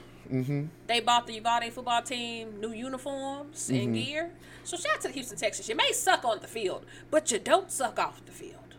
Mm-hmm. They bought the Uvalde football team new uniforms Mm-hmm. and gear. So shout out to the Houston Texans. You may suck on the field, but you don't suck off the field.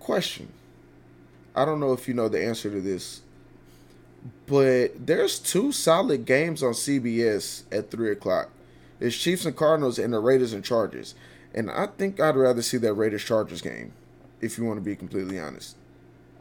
Question. I don't know if you know the answer to this, but there's two solid games on CBS at three o'clock. It's Chiefs and Cardinals and the Raiders and Chargers, and I think I'd rather see that Raiders Chargers game. If you want to be completely honest.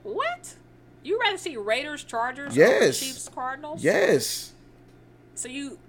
What? You rather see Raiders Chargers Yes. Chiefs Cardinals? Yes. So you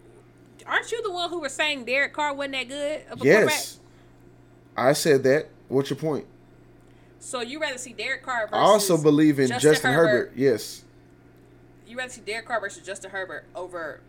aren't you the one who was saying Derek Carr wasn't that good of a? Yes. I said that. What's your point? So you rather see Derek Carr versus I also believe in Justin, Justin, Herbert. Yes. You rather see Derek Carr versus Justin Herbert over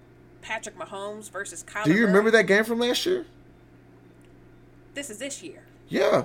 Patrick Mahomes versus Kyler Do you remember Murray? that game from last year? This is this year. Yeah.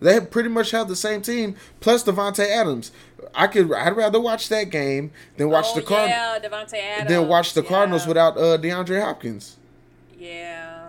They pretty much have the same team plus Davante Adams. I could I'd rather watch that game than watch oh, the Card Yeah, Davante Adams. than watch the yeah. Cardinals without uh, DeAndre Hopkins. Yeah.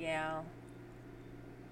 Yeah.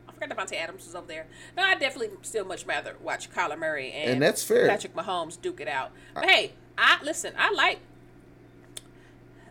I forgot Davante Adams was over there. No, I definitely still much rather watch Kyler Murray and, And that's fair. Patrick Mahomes duke it out. But hey, I listen, I like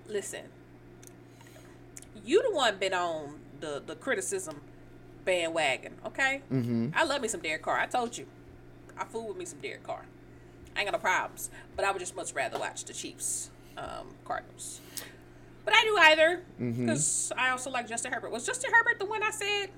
listen. You the one been on the the criticism bandwagon, okay? Mm-hmm. I love me some Derek Carr. I told you. I fool with me some Derek Carr. I ain't got no problems. But I would just much rather watch the Chiefs, um, Cardinals. But I do either because I also like Justin Herbert. Was Justin Herbert the one I said?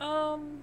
Um,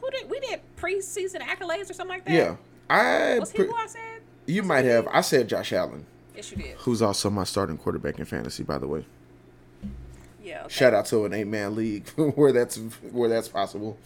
who did we did preseason accolades or something like that? Yeah, I. Was he who I said? you might have. I said Josh Allen, Yes, you did. who's also my starting quarterback in fantasy, by the way. Yeah. Okay. Shout out to an eight man league where that's where that's possible.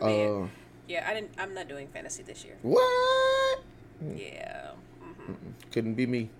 I mean, Uh, yeah, I didn't. I'm not doing fantasy this year. what? Yeah. hmm Couldn't be me.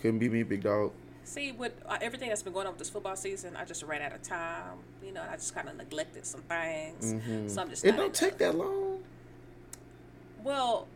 Couldn't be me, big dog. See, with uh, everything that's been going on with this football season, I just ran out of time. You know, I just kind of neglected some things. So I'm just. Mm-hmm. It don't take that long. Well,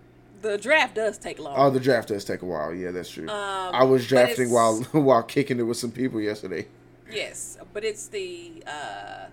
the draft does take long. Oh, the draft does take a while. Yeah, that's true. Um, I was drafting while while kicking it with some people yesterday. Yes, but it's the uh,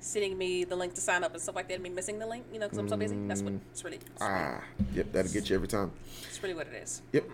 sending me the link to sign up and stuff like that. And me missing the link, you know, because I'm so busy. That's what it's really. It's, really, Ah, yep, that'll get you every time. it's really what it is. Yep.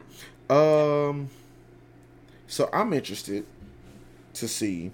Um. So I'm interested to see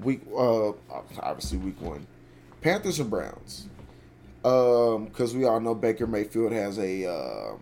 week. Uh, obviously week one, Panthers and Browns. Um, because we all know Baker Mayfield has a. Uh,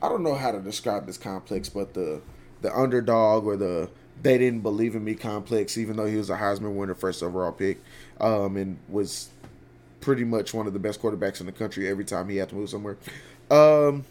I don't know how to describe this complex, but the the underdog or the they didn't believe in me complex, even though he was a Heisman winner, first overall pick, um, and was pretty much one of the best quarterbacks in the country every time he had to move somewhere. Um,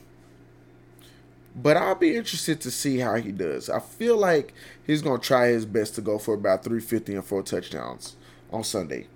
but I'll be interested to see how he does. I feel like he's gonna try his best to go for about 350 and four touchdowns on Sunday.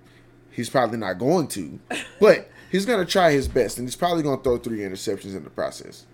He's probably not going to, but he's gonna try his best, and he's probably gonna throw three interceptions in the process.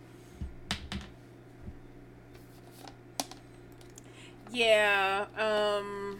Yeah. Um,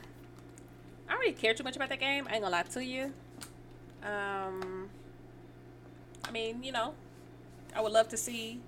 I don't really care too much about that game. I ain't gonna lie to you. Um, I mean, you know, I would love to see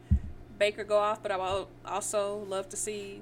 Baker go off, but I would also love to see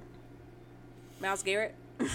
Myles Garrett.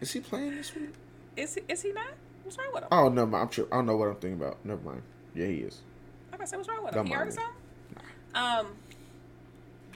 Is he playing this week? is he, is he not? What's wrong with him? Oh no, I'm sure. I don't know what I'm thinking about. Never mind. Yeah, he is. I'm gonna say what's wrong with Don't him. He mind hurt me. something? Um,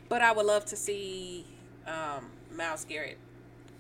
but I would love to see um, Myles Garrett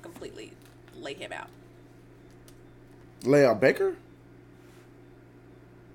completely lay him out. Lay out Baker.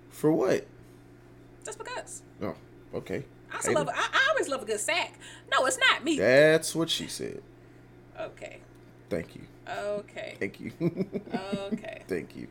For what? Just because. Oh, okay. I also love. I, I always love a good sack. No, it's not me. That's what she said. Okay. Thank you. Okay. Thank you. Okay. Thank you.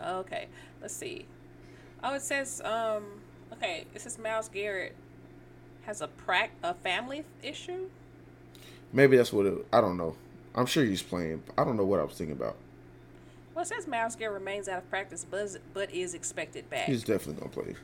Okay. Let's see. Oh, it says. Um. Okay. It says Myles Garrett has a prac a family issue. Maybe that's what it. I don't know. I'm sure he's playing. I don't know what I was thinking about. Well, it says Myles Garrett remains out of practice, but but is expected back. He's definitely gonna play.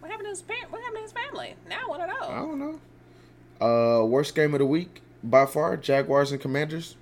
What happened to his parent? What happened to his family? Now I want to know. I don't know. Uh, worst game of the week by far: Jaguars and Commanders.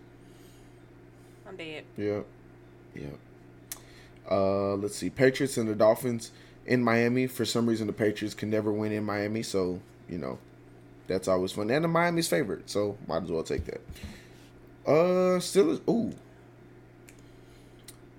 I'm dead. Yeah, yeah. Uh, let's see: Patriots and the Dolphins in Miami. For some reason, the Patriots can never win in Miami, so you know that's always fun. And the Miami's favorite, so might as well take that. Uh, Steelers. Ooh,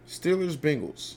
Steelers Bengals.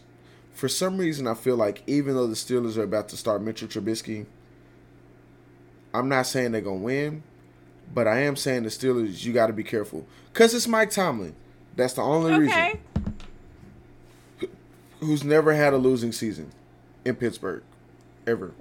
For some reason, I feel like even though the Steelers are about to start Mitchell Trubisky, I'm not saying they're gonna win, but I am saying the Steelers. You got to be careful because it's Mike Tomlin. That's the only reason. Okay. reason. Who's never had a losing season in Pittsburgh, ever.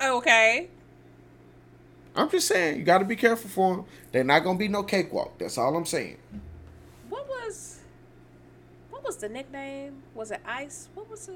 Okay. I'm just saying you got to be careful for them. They're not gonna be no cakewalk. That's all I'm saying. What was what was the nickname? Was it Ice? What was it?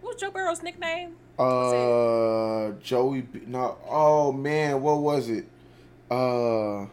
What was Joe Burrow's nickname? Uh, Joey. B- No. Oh man, what was it? Uh,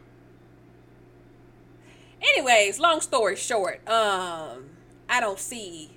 Anyways, long story short, um, I don't see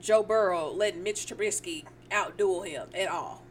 Joe Burrow letting Mitch Trubisky outduel him at all.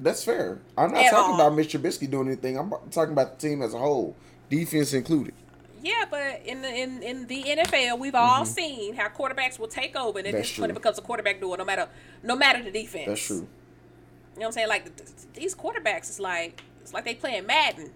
That's fair. I'm not At talking all. about Mitch Trubisky doing anything. I'm talking about the team as a whole, defense included. Yeah, but in the in, in the NFL, we've all seen how quarterbacks will take over, and at Mm-hmm. That's this point, it becomes a quarterback duel, no matter no matter the defense. That's true. You know what I'm saying? Like th- th- these quarterbacks, it's like it's like they playing Madden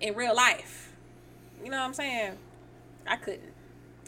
in real life. You know what I'm saying? I couldn't.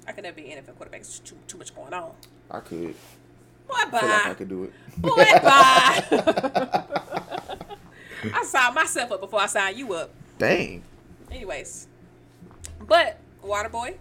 I could never be an NFL quarterback. It's too too much going on. I could. Boy, I feel like I could do it. Boy, bye. I signed myself up before I signed you up. Dang. Anyways, but Waterboy,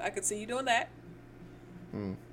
I could see you doing that.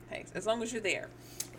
Hey, as long as you're there.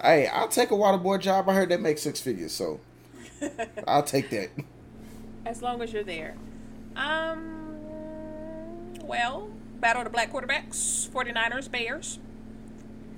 Hey, I'll take a water boy job. I heard that makes six figures, so I'll take that. As long as you're there. Um, Well, battle of the black quarterbacks, 49ers, Bears.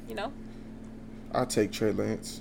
You know, I'll take Trey Lance,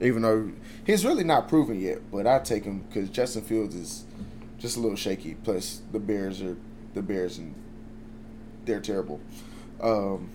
even though he's really not proven yet. But I take him because Justin Fields is just a little shaky. Plus the Bears are the Bears and they're terrible. Um,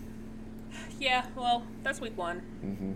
yeah. Well, that's week one. hmm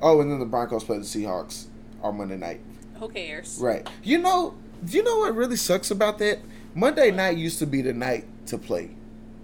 Oh, and then the Broncos play the Seahawks on Monday night. Who cares? Right. You know, you know what really sucks about that? Monday night used to be the night to play.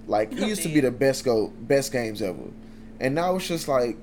Like it used to be the best go best games ever. And now it's just like,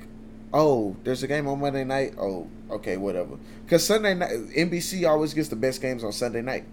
oh, there's a game on Monday night. Oh, okay, whatever. Cuz Sunday night NBC always gets the best games on Sunday night,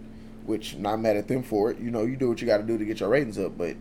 which not mad at them for it. You know, you do what you got to do to get your ratings up, but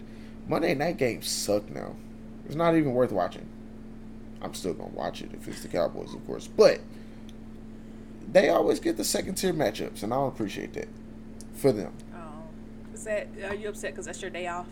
Monday night games suck now. It's not even worth watching. I'm still going to watch it if it's the Cowboys, of course. But they always get the second tier matchups, and I don't appreciate that for them. Oh, is that? Are you upset because that's your day off?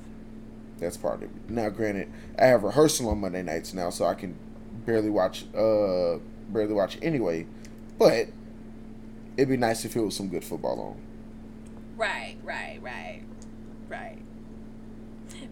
That's part of it. Now, granted, I have rehearsal on Monday nights now, so I can barely watch, uh, barely watch anyway. But it'd be nice if it was some good football on. Right, right, right, right,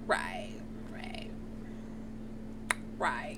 right, right, right.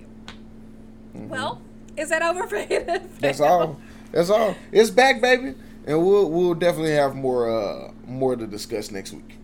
Well, is that over for you? That's all. That's all. It's back, baby, and we'll we'll definitely have more uh more to discuss next week.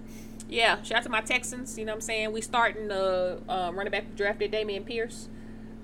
Yeah, shout out to my Texans. You know what I'm saying? We starting the um, running back drafted Dameon Pierce.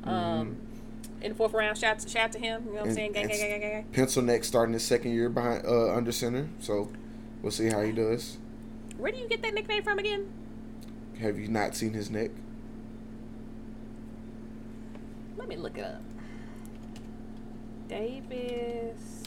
Um, in the fourth round, shout shout out to him. You know what I'm And- saying? Gang, gang, gang, gang, gang. Pencil neck starting his second year behind uh under center, so we'll see how he does. Where do you get that nickname from again? Have you not seen his neck? Let me look it up. Davis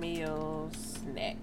Mills neck.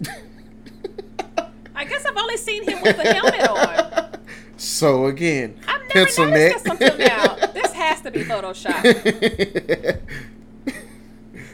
I guess I've only seen him with a helmet on. So again, I've never pencil neck. this until now. This has to be Photoshop.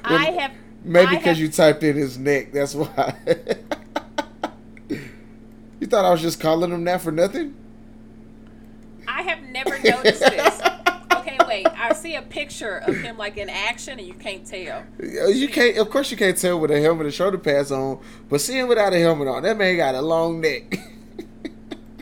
I have. Maybe because you typed in his neck. That's why. you thought I was just calling him that for nothing? I have never noticed this. Okay, wait. I see a picture of him like in action, and you can't tell. You can't. Of course, you can't tell with a helmet and shoulder pads on. But seeing without a helmet on, that man got a long neck.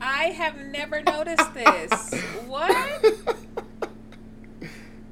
I have never noticed this. What?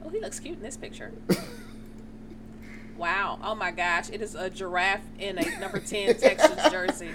Oh, he looks cute in this picture. Wow. Oh my gosh. It is a giraffe in a number 10 Texans jersey.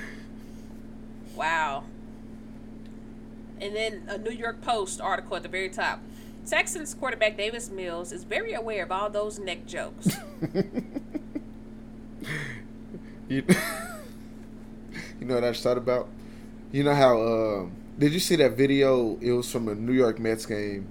Wow. And then a New York Post article at the very top. Texans quarterback Davis Mills is very aware of all those neck jokes. you, you know what I just thought about? You know how? Um, did you see that video? It was from a New York Mets game,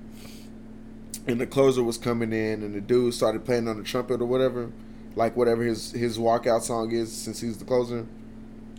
and the closer was coming in, and the dude started playing on the trumpet or whatever, like whatever his his walkout song is, since he's the closer,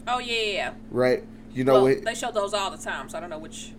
Oh, yeah, yeah, right? You know Well, what? they show those all the time, so I don't know which.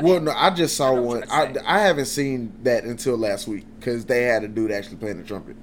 Well, no, I just saw what one. I. I haven't seen that until last week because they had a dude actually playing the trumpet.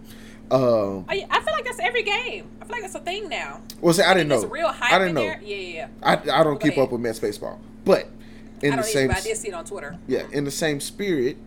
Um, I, I feel like that's every game. I feel like that's a thing now. well, see, I didn't know. Real hype I didn't know. there. Yeah, yeah. I, I don't Go keep ahead. up with Mets baseball, but in I the same either, I did see it on Twitter. yeah, in the same spirit,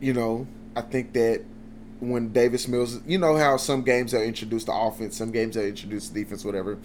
you know, I think that when Davis Mills, you know how some games are introduced the offense, some games are introduced the defense, whatever.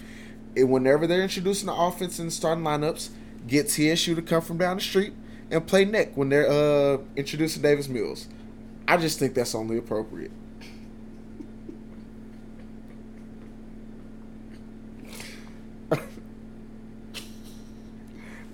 And whenever they're introducing the offense and starting lineups, get TSU to come from down the street and play neck when they're uh introducing Davis Mills. I just think that's only appropriate.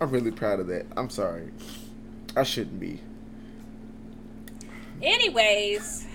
I'm really proud of that. I'm sorry. I shouldn't be. Anyways,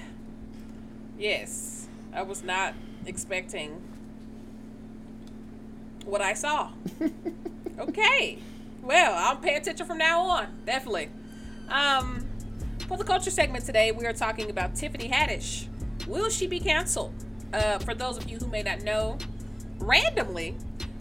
yes, I was not expecting what I saw. okay, well, I'll pay attention from now on. Definitely. Um, for the culture segment today, we are talking about Tiffany Haddish. Will she be canceled? Uh, for those of you who may not know, randomly,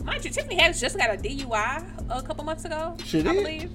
mind you, Tiffany Haddish just got a DUI a couple months ago. She I did? believe.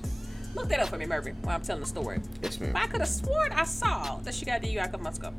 Look that up for me, Murphy, while I'm telling the story. Yes, ma'am. But I could have sworn I saw that she got a DUI a couple months ago.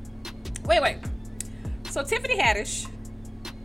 Wait, wait. So Tiffany Haddish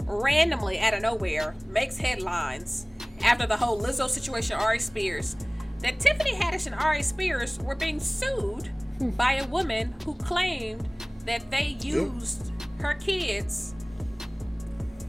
randomly out of nowhere makes headlines after the whole Lizzo situation, Ari Spears, that Tiffany Haddish and Ari Spears were being sued hmm. by a woman who claimed that they used her kids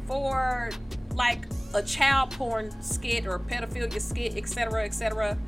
for like a child porn skit or pedophilia skit, etc., etc.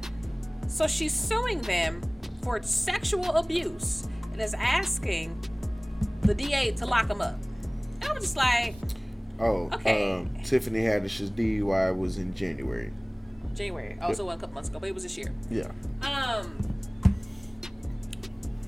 So she's suing them for sexual abuse and is asking the DA to lock them up. And I was just like, Oh, Okay. um, Tiffany Haddish's DUI was in January. January. Also, one a couple months ago, but it was this year. Yeah. Um.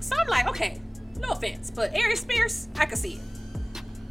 So I'm like, okay, no offense, but Ari Spears, I can see it.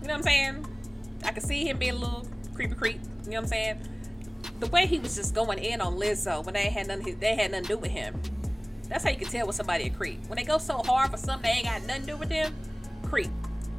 You know what I'm saying? I can see him being a little creepy creep. You know what I'm saying? The way he was just going in on Lizzo when they had nothing, they had nothing to do with him. That's how you can tell when somebody a creep. When they go so hard for something they ain't got nothing to do with them, creep.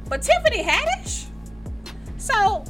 But Tiffany Haddish. So,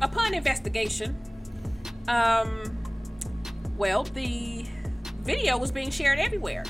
upon investigation, um, well, the video was being shared everywhere.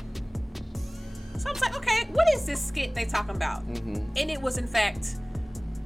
So I was like, okay, what is this skit they talking about? Mhm. And it was in fact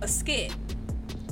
a skit.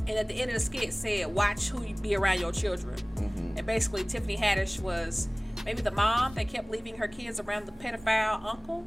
And at the end of the skit said, watch who you be around your children. Mhm. And basically Tiffany Haddish was maybe the mom that kept leaving her kids around the pedophile uncle.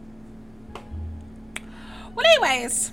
Well anyways,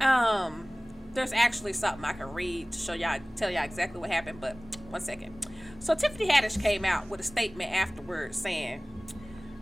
um there's actually something I can read to show y'all tell y'all exactly what happened, but one second. So Tiffany Haddish came out with a statement afterwards saying,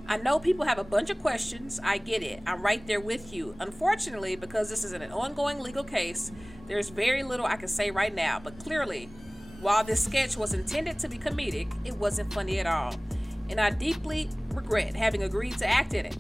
I know people have a bunch of questions. I get it. I'm right there with you. Unfortunately, because this is an ongoing legal case, there's very little I can say right now. But clearly, while this sketch was intended to be comedic, it wasn't funny at all. And I deeply regret having agreed to act in it.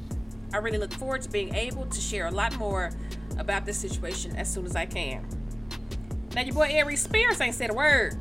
I really look forward to being able to share a lot more about this situation as soon as I can. Now, your boy Ari Spears ain't said a word.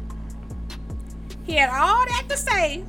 He had all that to say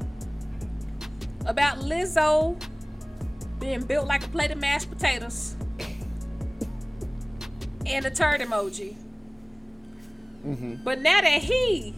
about Lizzo being built like a plate of mashed potatoes and a turd emoji. Mhm. But now that he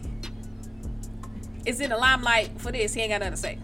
is in the limelight for this, he ain't got nothing to say.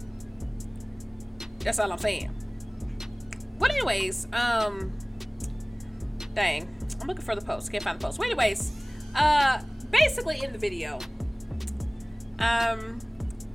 That's all I'm saying. But anyways, um, dang, I'm looking for the post. Can't find the post. Well, anyways, uh, basically in the video, um,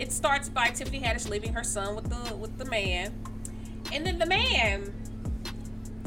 it starts by Tiffany Haddish leaving her son with the with the man, and then the man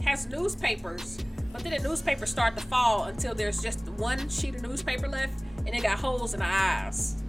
has newspapers, but then the newspapers start to fall until there's just one sheet of newspaper left, and it got holes in the eyes.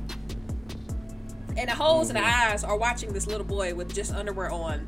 And the holes in the mm-hmm. eyes are watching this little boy with just underwear on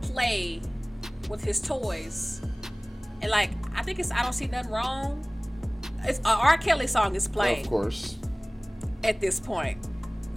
play with his toys. And like, I think it's I don't see nothing wrong. It's a R. Kelly song is playing Of course. at this point.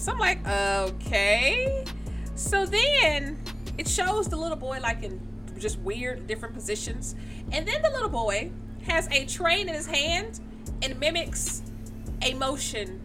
So I'm like, okay. So then it shows the little boy like in just weird different positions. And then the little boy has a train in his hand and mimics a motion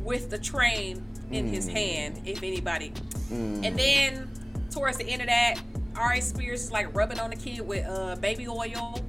with the train in his hand, if anybody. And then towards the end of that, Ari Spears is like rubbing on the kid with uh, baby oil.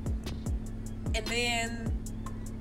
And then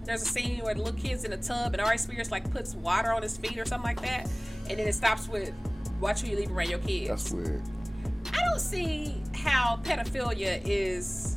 there's a scene where the little kid's in a tub and Ari Spears like puts water on his feet or something like that. And then it stops with watch who you leave around your kids. That's weird. I don't see how pedophilia is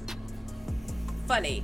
funny.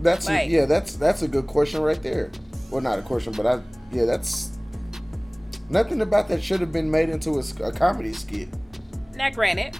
That's a, yeah. That's that's a good question right there. Well, not a question, but I yeah. That's nothing about that should have been made into a comedy skit. Now, granted,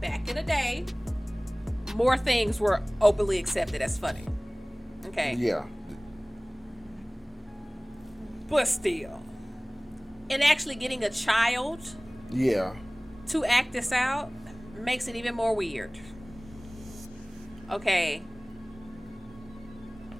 back in the day, more things were openly accepted as funny. Okay. Yeah. But still. And actually getting a child Yeah. to act this out makes it even more weird. Okay.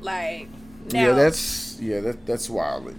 Like, now, yeah. That's yeah. That that's wild.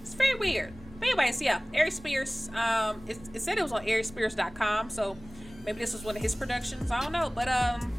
it's very weird. But anyways, yeah, Ari Spears. Um, it, it said it was on AriSpears.com, so maybe this was one of his productions. I don't know, but um,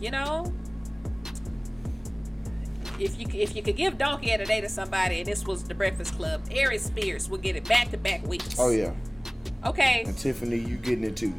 you know, if you if you could give Donkey of the Day to somebody, and this was the Breakfast Club, Ari Spears would get it back to back weeks. Oh yeah. Okay. And Tiffany, you getting it too?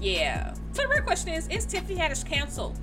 Yeah. So the real question is: Is Tiffany Haddish canceled?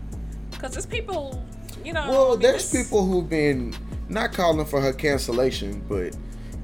Because there's people, you know. I Well, mean, there's people who've been not calling for her cancellation, but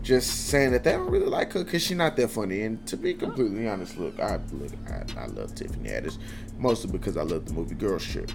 just saying that they don't really like her because she's not that funny. And to be completely honest, look, I look, I, I love Tiffany Haddish, mostly because I love the movie Girl Trip.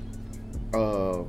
Uh,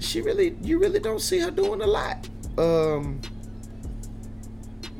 she really, you really don't see her doing a lot. Um,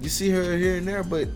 you see her here and there, but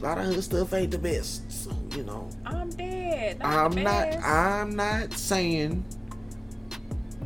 a lot of her stuff ain't the best. So you know. I'm dead. Not I'm not. I'm not saying.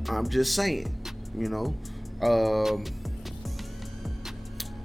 I'm just saying. You know, Um,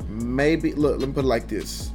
maybe look. Let me put it like this: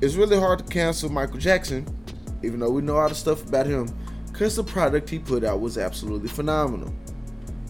It's really hard to cancel Michael Jackson, even though we know all the stuff about him, because the product he put out was absolutely phenomenal,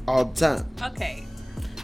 all the time. Okay.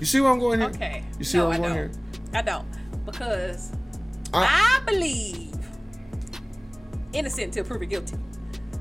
You see where I'm going here? Okay. You see no, where I'm I going don't. here? I don't because I- I believe innocent until proven guilty.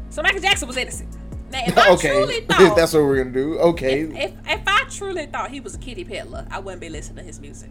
So Michael Jackson was innocent. Now, if I okay, truly thought, that's what we're gonna do. Okay, if, if if I truly thought he was a kitty peddler, I wouldn't be listening to his music.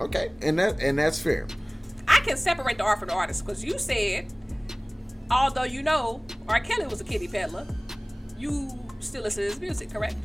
Okay, and that and that's fair. I can separate the art from the artist because you said, although you know R. Kelly was a kitty peddler, you still listen to his music, correct?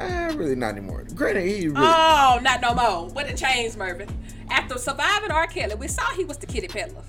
Uh, really not anymore. Granted, he really. Oh, not no more. What it changed, Mervin? After surviving R. Kelly, we saw he was the kitty peddler.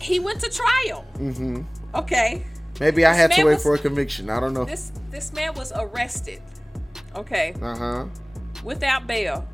He went to trial. Mm-hmm. Okay. Maybe I This had to wait was- for a conviction. I don't know. This this man was arrested. Okay. Uh huh. Without bail.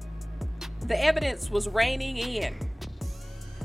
The evidence was raining in.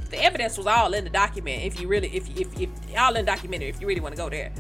The evidence was all in the document. If you really, if if if all in the documentary, if you really want to go there.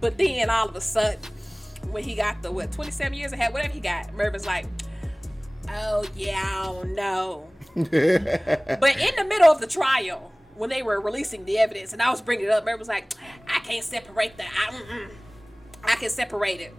But then all of a sudden, when he got the what 27 years ahead, whatever he got, Mervin's like, oh yeah, I don't know. But in the middle of the trial, when they were releasing the evidence, and I was bringing it up, Merv was like, I can't separate that. I, mm-mm. I can separate it.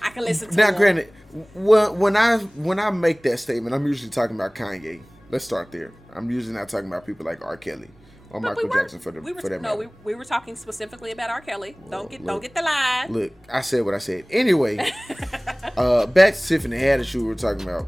I can listen to now, him. granted, when when I when I make that statement, I'm usually talking about Kanye. Let's start there. I'm usually not talking about people like R. Kelly or But Michael we Jackson for the we were, for that no, matter. we, we were talking specifically about R. Kelly. don't get look. don't get the line. Look, I said what I said. Anyway, uh, back to Tiffany Haddish, we were talking about.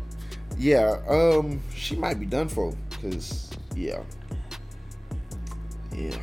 Yeah, um, she might be done for, cause yeah, yeah.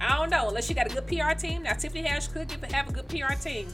I don't know unless she got a good PR team. Now Tiffany Haddish could give, have a good PR team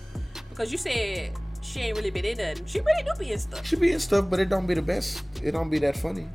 because you said she ain't really been in nothing. She really do be in stuff. She be in stuff, but it don't be the best. It don't be that funny.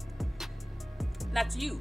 Not to you.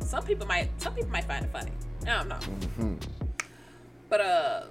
Some people might some people might find it funny. I don't know. Mm-hmm. But uh,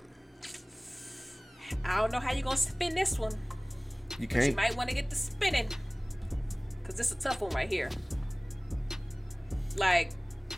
I don't know how you gonna spin this one. You You can't. She might want to get the spinning. Cause this is a tough one right here. Like,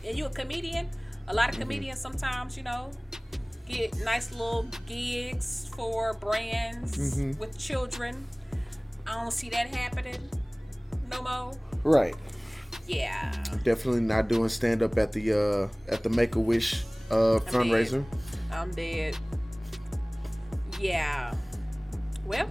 and you a comedian? A lot of Mm-hmm. comedians sometimes, you know, get nice little gigs for brands Mhm. with children. I don't see that happening no more. Right. Yeah. Definitely not doing stand up at the uh at the Make a Wish uh fundraiser. I'm dead. Yeah. Well,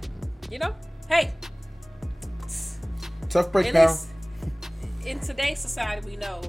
you know, hey, Tough break, pal. in today's society, we know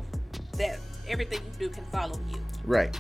that everything you do can follow you. Right.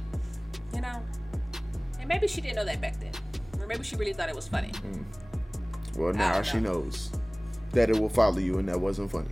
You know, maybe she didn't know that back then, or maybe she really thought it was funny. Well, now don't she knows that it will follow you, and that wasn't funny.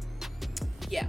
Yeah.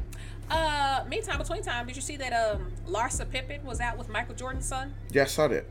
Uh, meantime, between time, did you see that um Larsa Pippen was out with Michael Jordan's son? Yeah, I saw that.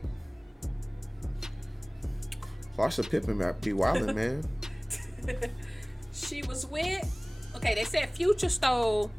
Larsa Pippen might be wilding, man. She was with. Okay, they said Future stole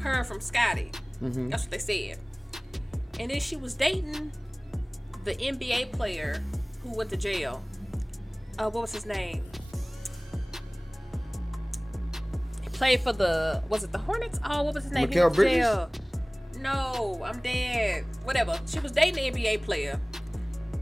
her from Scottie. Mhm. That's what they said. And then she was dating the NBA player who went to jail. Uh, what was his name? He played for the was it the Hornets? Oh, what was his name? He Mikal went to Bridges? jail. No, I'm dead. Whatever. She was dating the NBA player,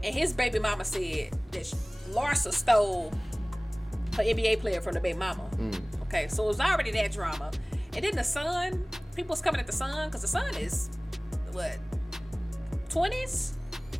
and his baby mama said that sh- Larsa stole her NBA player from the baby mama. Okay, so it was already that drama. And then the son, people was coming at the son because the son is what 20s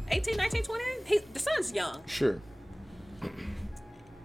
18 19 20 he, the son's young Sure.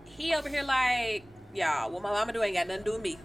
he over here like y'all what my mama do ain't got nothing to do with me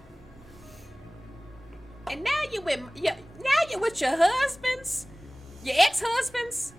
and now you with yeah, now you with your husbands your ex-husbands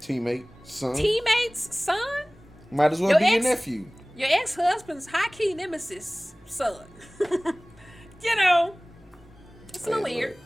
Teammate, son. teammates son Might as well Your be ex- your nephew. your ex-husband's high-key nemesis son you know it's a little Hey, weird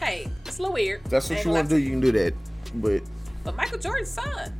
hey it's a little weird That's what you want to do. You can do that. But But Michael Jordan's son.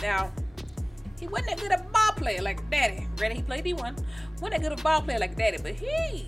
Now, he wasn't that good a ball player like daddy. Granted, he played D1. Wasn't that good a ball player like daddy, but he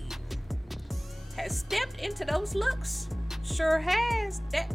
has stepped into those looks. Sure has. That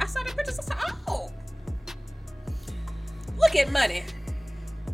I saw the pictures. I said, oh, look at money.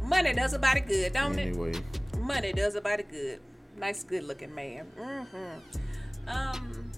Money does a body good, don't it? anyway, Money does a body good. Nice, good looking man. hmm Um,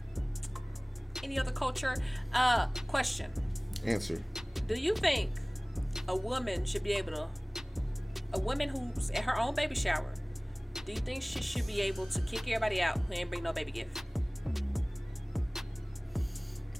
any other culture? Uh, question: answer. Do you think a woman should be able to a woman who's at her own baby shower, do you think she should be able to kick everybody out and bring no baby gift?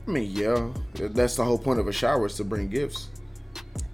I mean, yeah, that's the whole point of a shower is to bring gifts.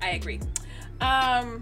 I agree. Um,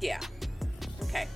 yeah. Okay.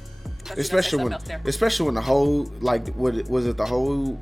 Thought you were gonna say Especially when, especially when the whole like, what was it? The whole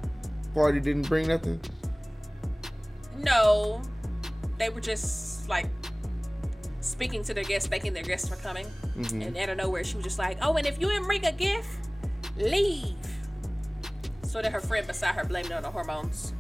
party didn't bring nothing. No, they were just like speaking to their guests, thanking their guests for coming. Mm-hmm. And out of nowhere, she was just like, "Oh, and if you didn't bring a gift, leave." So that her friend beside her blamed it on the hormones.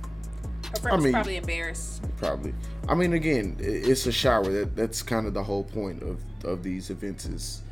Her friend I was mean- probably embarrassed. Probably. I mean, again, it's a shower. That that's kind of the whole point of of these events is,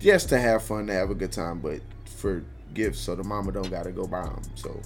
yes, to have fun, to have a good time, but for gifts, so the mama don't gotta go buy them. So,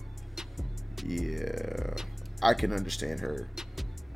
yeah, I can understand her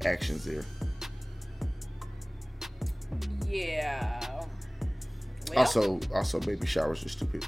actions there. Yeah. Well, Also, also, baby showers are stupid.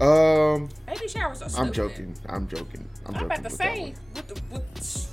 Um, baby showers are stupid. I'm joking. I'm joking. I'm, I'm joking. about to say, with the, with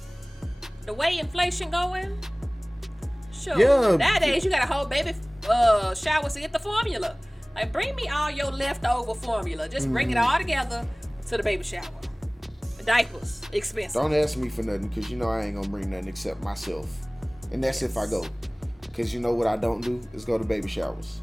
the way inflation going, sure. Yeah. Nowadays, you got a whole baby uh, showers to get the formula. Like, bring me all your leftover formula. Just bring Mm-hmm. it all together to the baby shower. Diapers, expensive. Don't ask me for nothing because you know I ain't gonna bring nothing except myself, and that's if I go. Because you know what I don't do is go to baby showers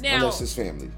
now, unless it's family,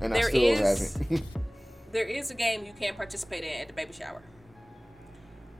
and I still is- haven't. there is a game you can participate in at the baby shower.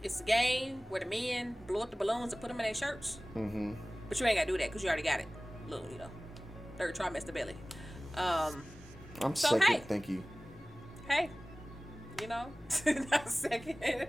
It's a game where the men blow up the balloons and put them in their shirts. hmm But you ain't got to do that because you already got it. Little, you know, third trimester belly. Um, I'm So, second, hey. thank you. hey, you know, not second. hey,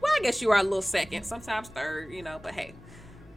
well, I guess you are a little second, sometimes third, you know, but hey,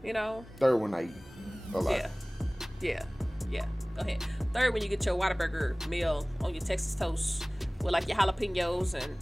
you know, Third one I eat a lot. yeah, yeah, yeah. Go ahead. Third, when you get your Whataburger meal on your Texas toast with like your jalapenos and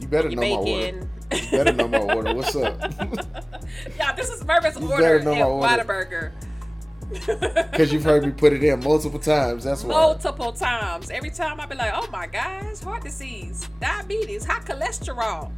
You better know my order. bacon. You better know my order. What's up? yeah, this is Mervin's You order better at know my order. Whataburger. Because you've heard me put it in multiple times. That's why. multiple times. Every time I be like, "Oh my gosh, heart disease, diabetes, high cholesterol."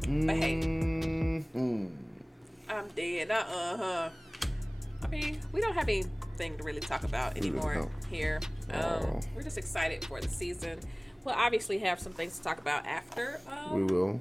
But hey, Mhm. I'm dead. Uh uh huh. I mean, we don't have anything to really talk about anymore don't. here. Um, Oh. We're just excited for the season. We'll obviously have some things to talk about after. We Um, will.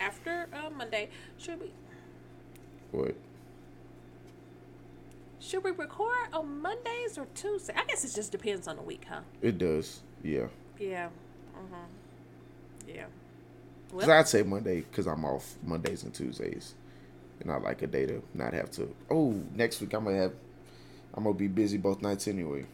after uh, Monday. Should we? What? Should we record on Mondays or Tuesday? I guess it just depends on the week, huh? It does. Yeah. Yeah. Uh-huh. Yeah. 'Cause Well, I'd say Monday because I'm off Mondays and Tuesdays, and I like a day to not have to. Oh, next week I'm gonna have. I'm gonna be busy both nights anyway.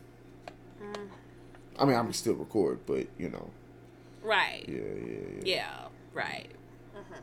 Mm. I mean, I'm still record, but you know, right. yeah, yeah, yeah. Yeah, right. hmm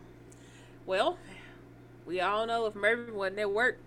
Well, we all know if Mervin wasn't at work,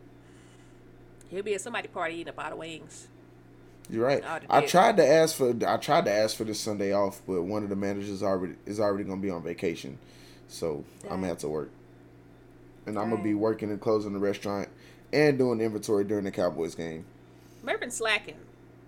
he'll be at somebody party eating a bottle of wings. You're right. I tried to ask for. I tried to ask for this Sunday off, but one of the managers already is already gonna be on vacation, so I'm Dang. gonna have to work, and I'm gonna be working and closing the restaurant and doing inventory during the Cowboys game. Mervin's slacking.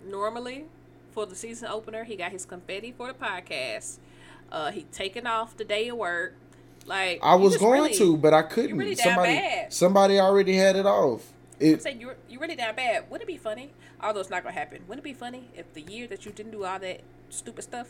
Normally, for the season opener, he got his confetti for the podcast. Uh, he taking off the day of work. Like I was going really- to, but I couldn't. really somebody, somebody already had it off. It, Say you're you really that bad. Wouldn't it be funny? Although it's not gonna happen. Wouldn't it be funny if the year that you didn't do all that stupid stuff,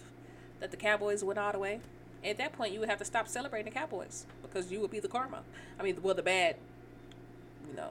that the Cowboys went all the way? At that point, you would have to stop celebrating the Cowboys because you would be the karma. I mean, well, the bad, you know,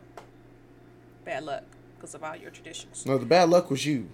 bad luck because of all your traditions. no, the bad luck was you,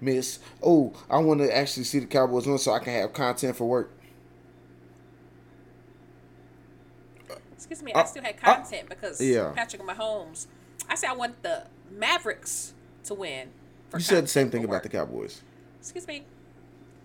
Miss. Oh, I want to actually see the Cowboys win so I can have content for work. Excuse me, Uh, I still had uh, content because yeah. Patrick Mahomes. I said I want the Mavericks to win. You said the same thing about the Cowboys. excuse me,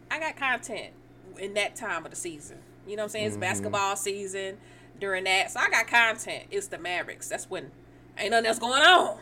I got content in that time of the season. You know what I'm saying? It's Mm-hmm. basketball season during that. So I got content. It's the Mavericks. That's when ain't nothing else going on.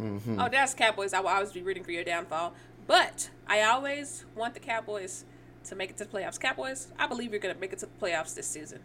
Mm-hmm. Oh, that's Cowboys. I will always be rooting for your downfall. But I always want the Cowboys to make it to the playoffs. Cowboys, I believe you're going to make it to the playoffs this season.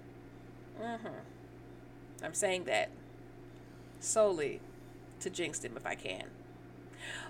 hmm I'm saying that solely to jinx them if I can.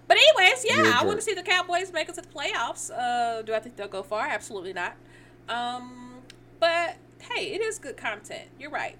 But anyways, yeah, You're I want to see the Cowboys make it to the playoffs. Uh, do I think they'll go far? Absolutely not. Um, but hey, it is good content. You're right.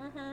Mm-hmm.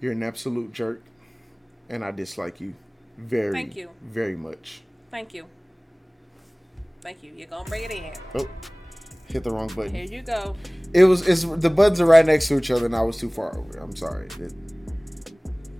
You're an absolute jerk, and I dislike you. Very. Thank you. Very much. Thank you. Thank you. You're gonna bring it in. Oh, hit the wrong button. Here you go. It was. It's the buttons are right next to each other, and I was too far over. I'm sorry. It-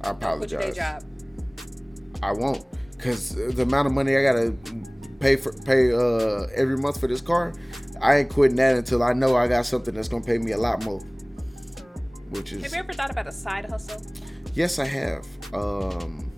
I Don't quit your day apologize. job. I won't, cause the amount of money I gotta pay for pay uh every month for this car, I ain't quitting that until I know I got something that's gonna pay me a lot more. Which is Have you ever thought about a side hustle? yes, I have. Um,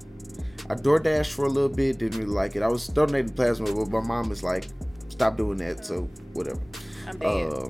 I DoorDash for a little bit, didn't really like it. I was donating plasma, but my mom is like, stop doing that. So whatever. I'm dead. Um,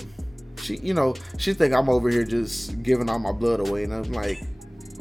she, you know, she think I'm over here just giving all my blood away, and I'm like,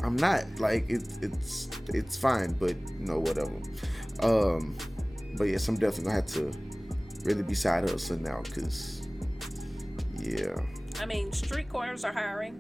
I'm not. Like it, it's it's fine, but you know whatever. Um, but yes, I'm definitely gonna have to really be side hustling now, cause yeah, I mean, street corners are hiring.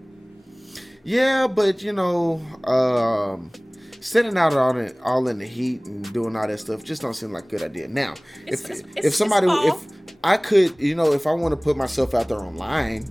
yeah, but you know, um, sitting out all in all in the heat and doing all that stuff just don't seem like a good idea. Now, It's- if it's- if somebody if I could, you know, if I want to put myself out there online,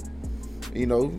you know,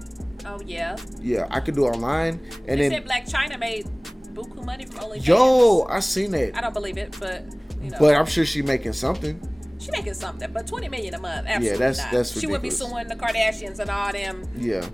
Oh yeah. yeah, I could do online and They then said Blac Chyna made buku money from OnlyFans. yo, I seen it. I don't believe it, but you know, but I'm sure she making something. she making something. But twenty million a month, absolutely that's- not. that's she would be suing the Kardashians and all them. Yeah,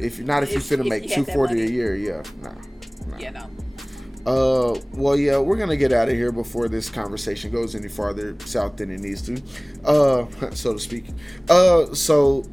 if you're not if you If- finna if make you two forty a year, yeah, nah, nah. You know, Uh, well, yeah, we're gonna get out of here before this conversation goes any farther south than it needs to, uh, so to speak. Uh, so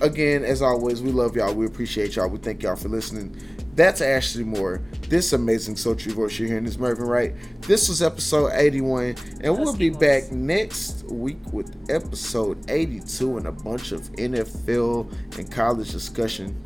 again, as always, we love y'all. We appreciate y'all. We thank y'all for listening. That's Ashley Moore. This amazing sultry voice you're hearing is Mervin Wright. This was episode 81, and we'll be back next week with episode 82 and a bunch of NFL and college discussion.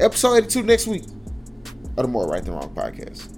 Episode 82 next week of the More Right Than Wrong podcast.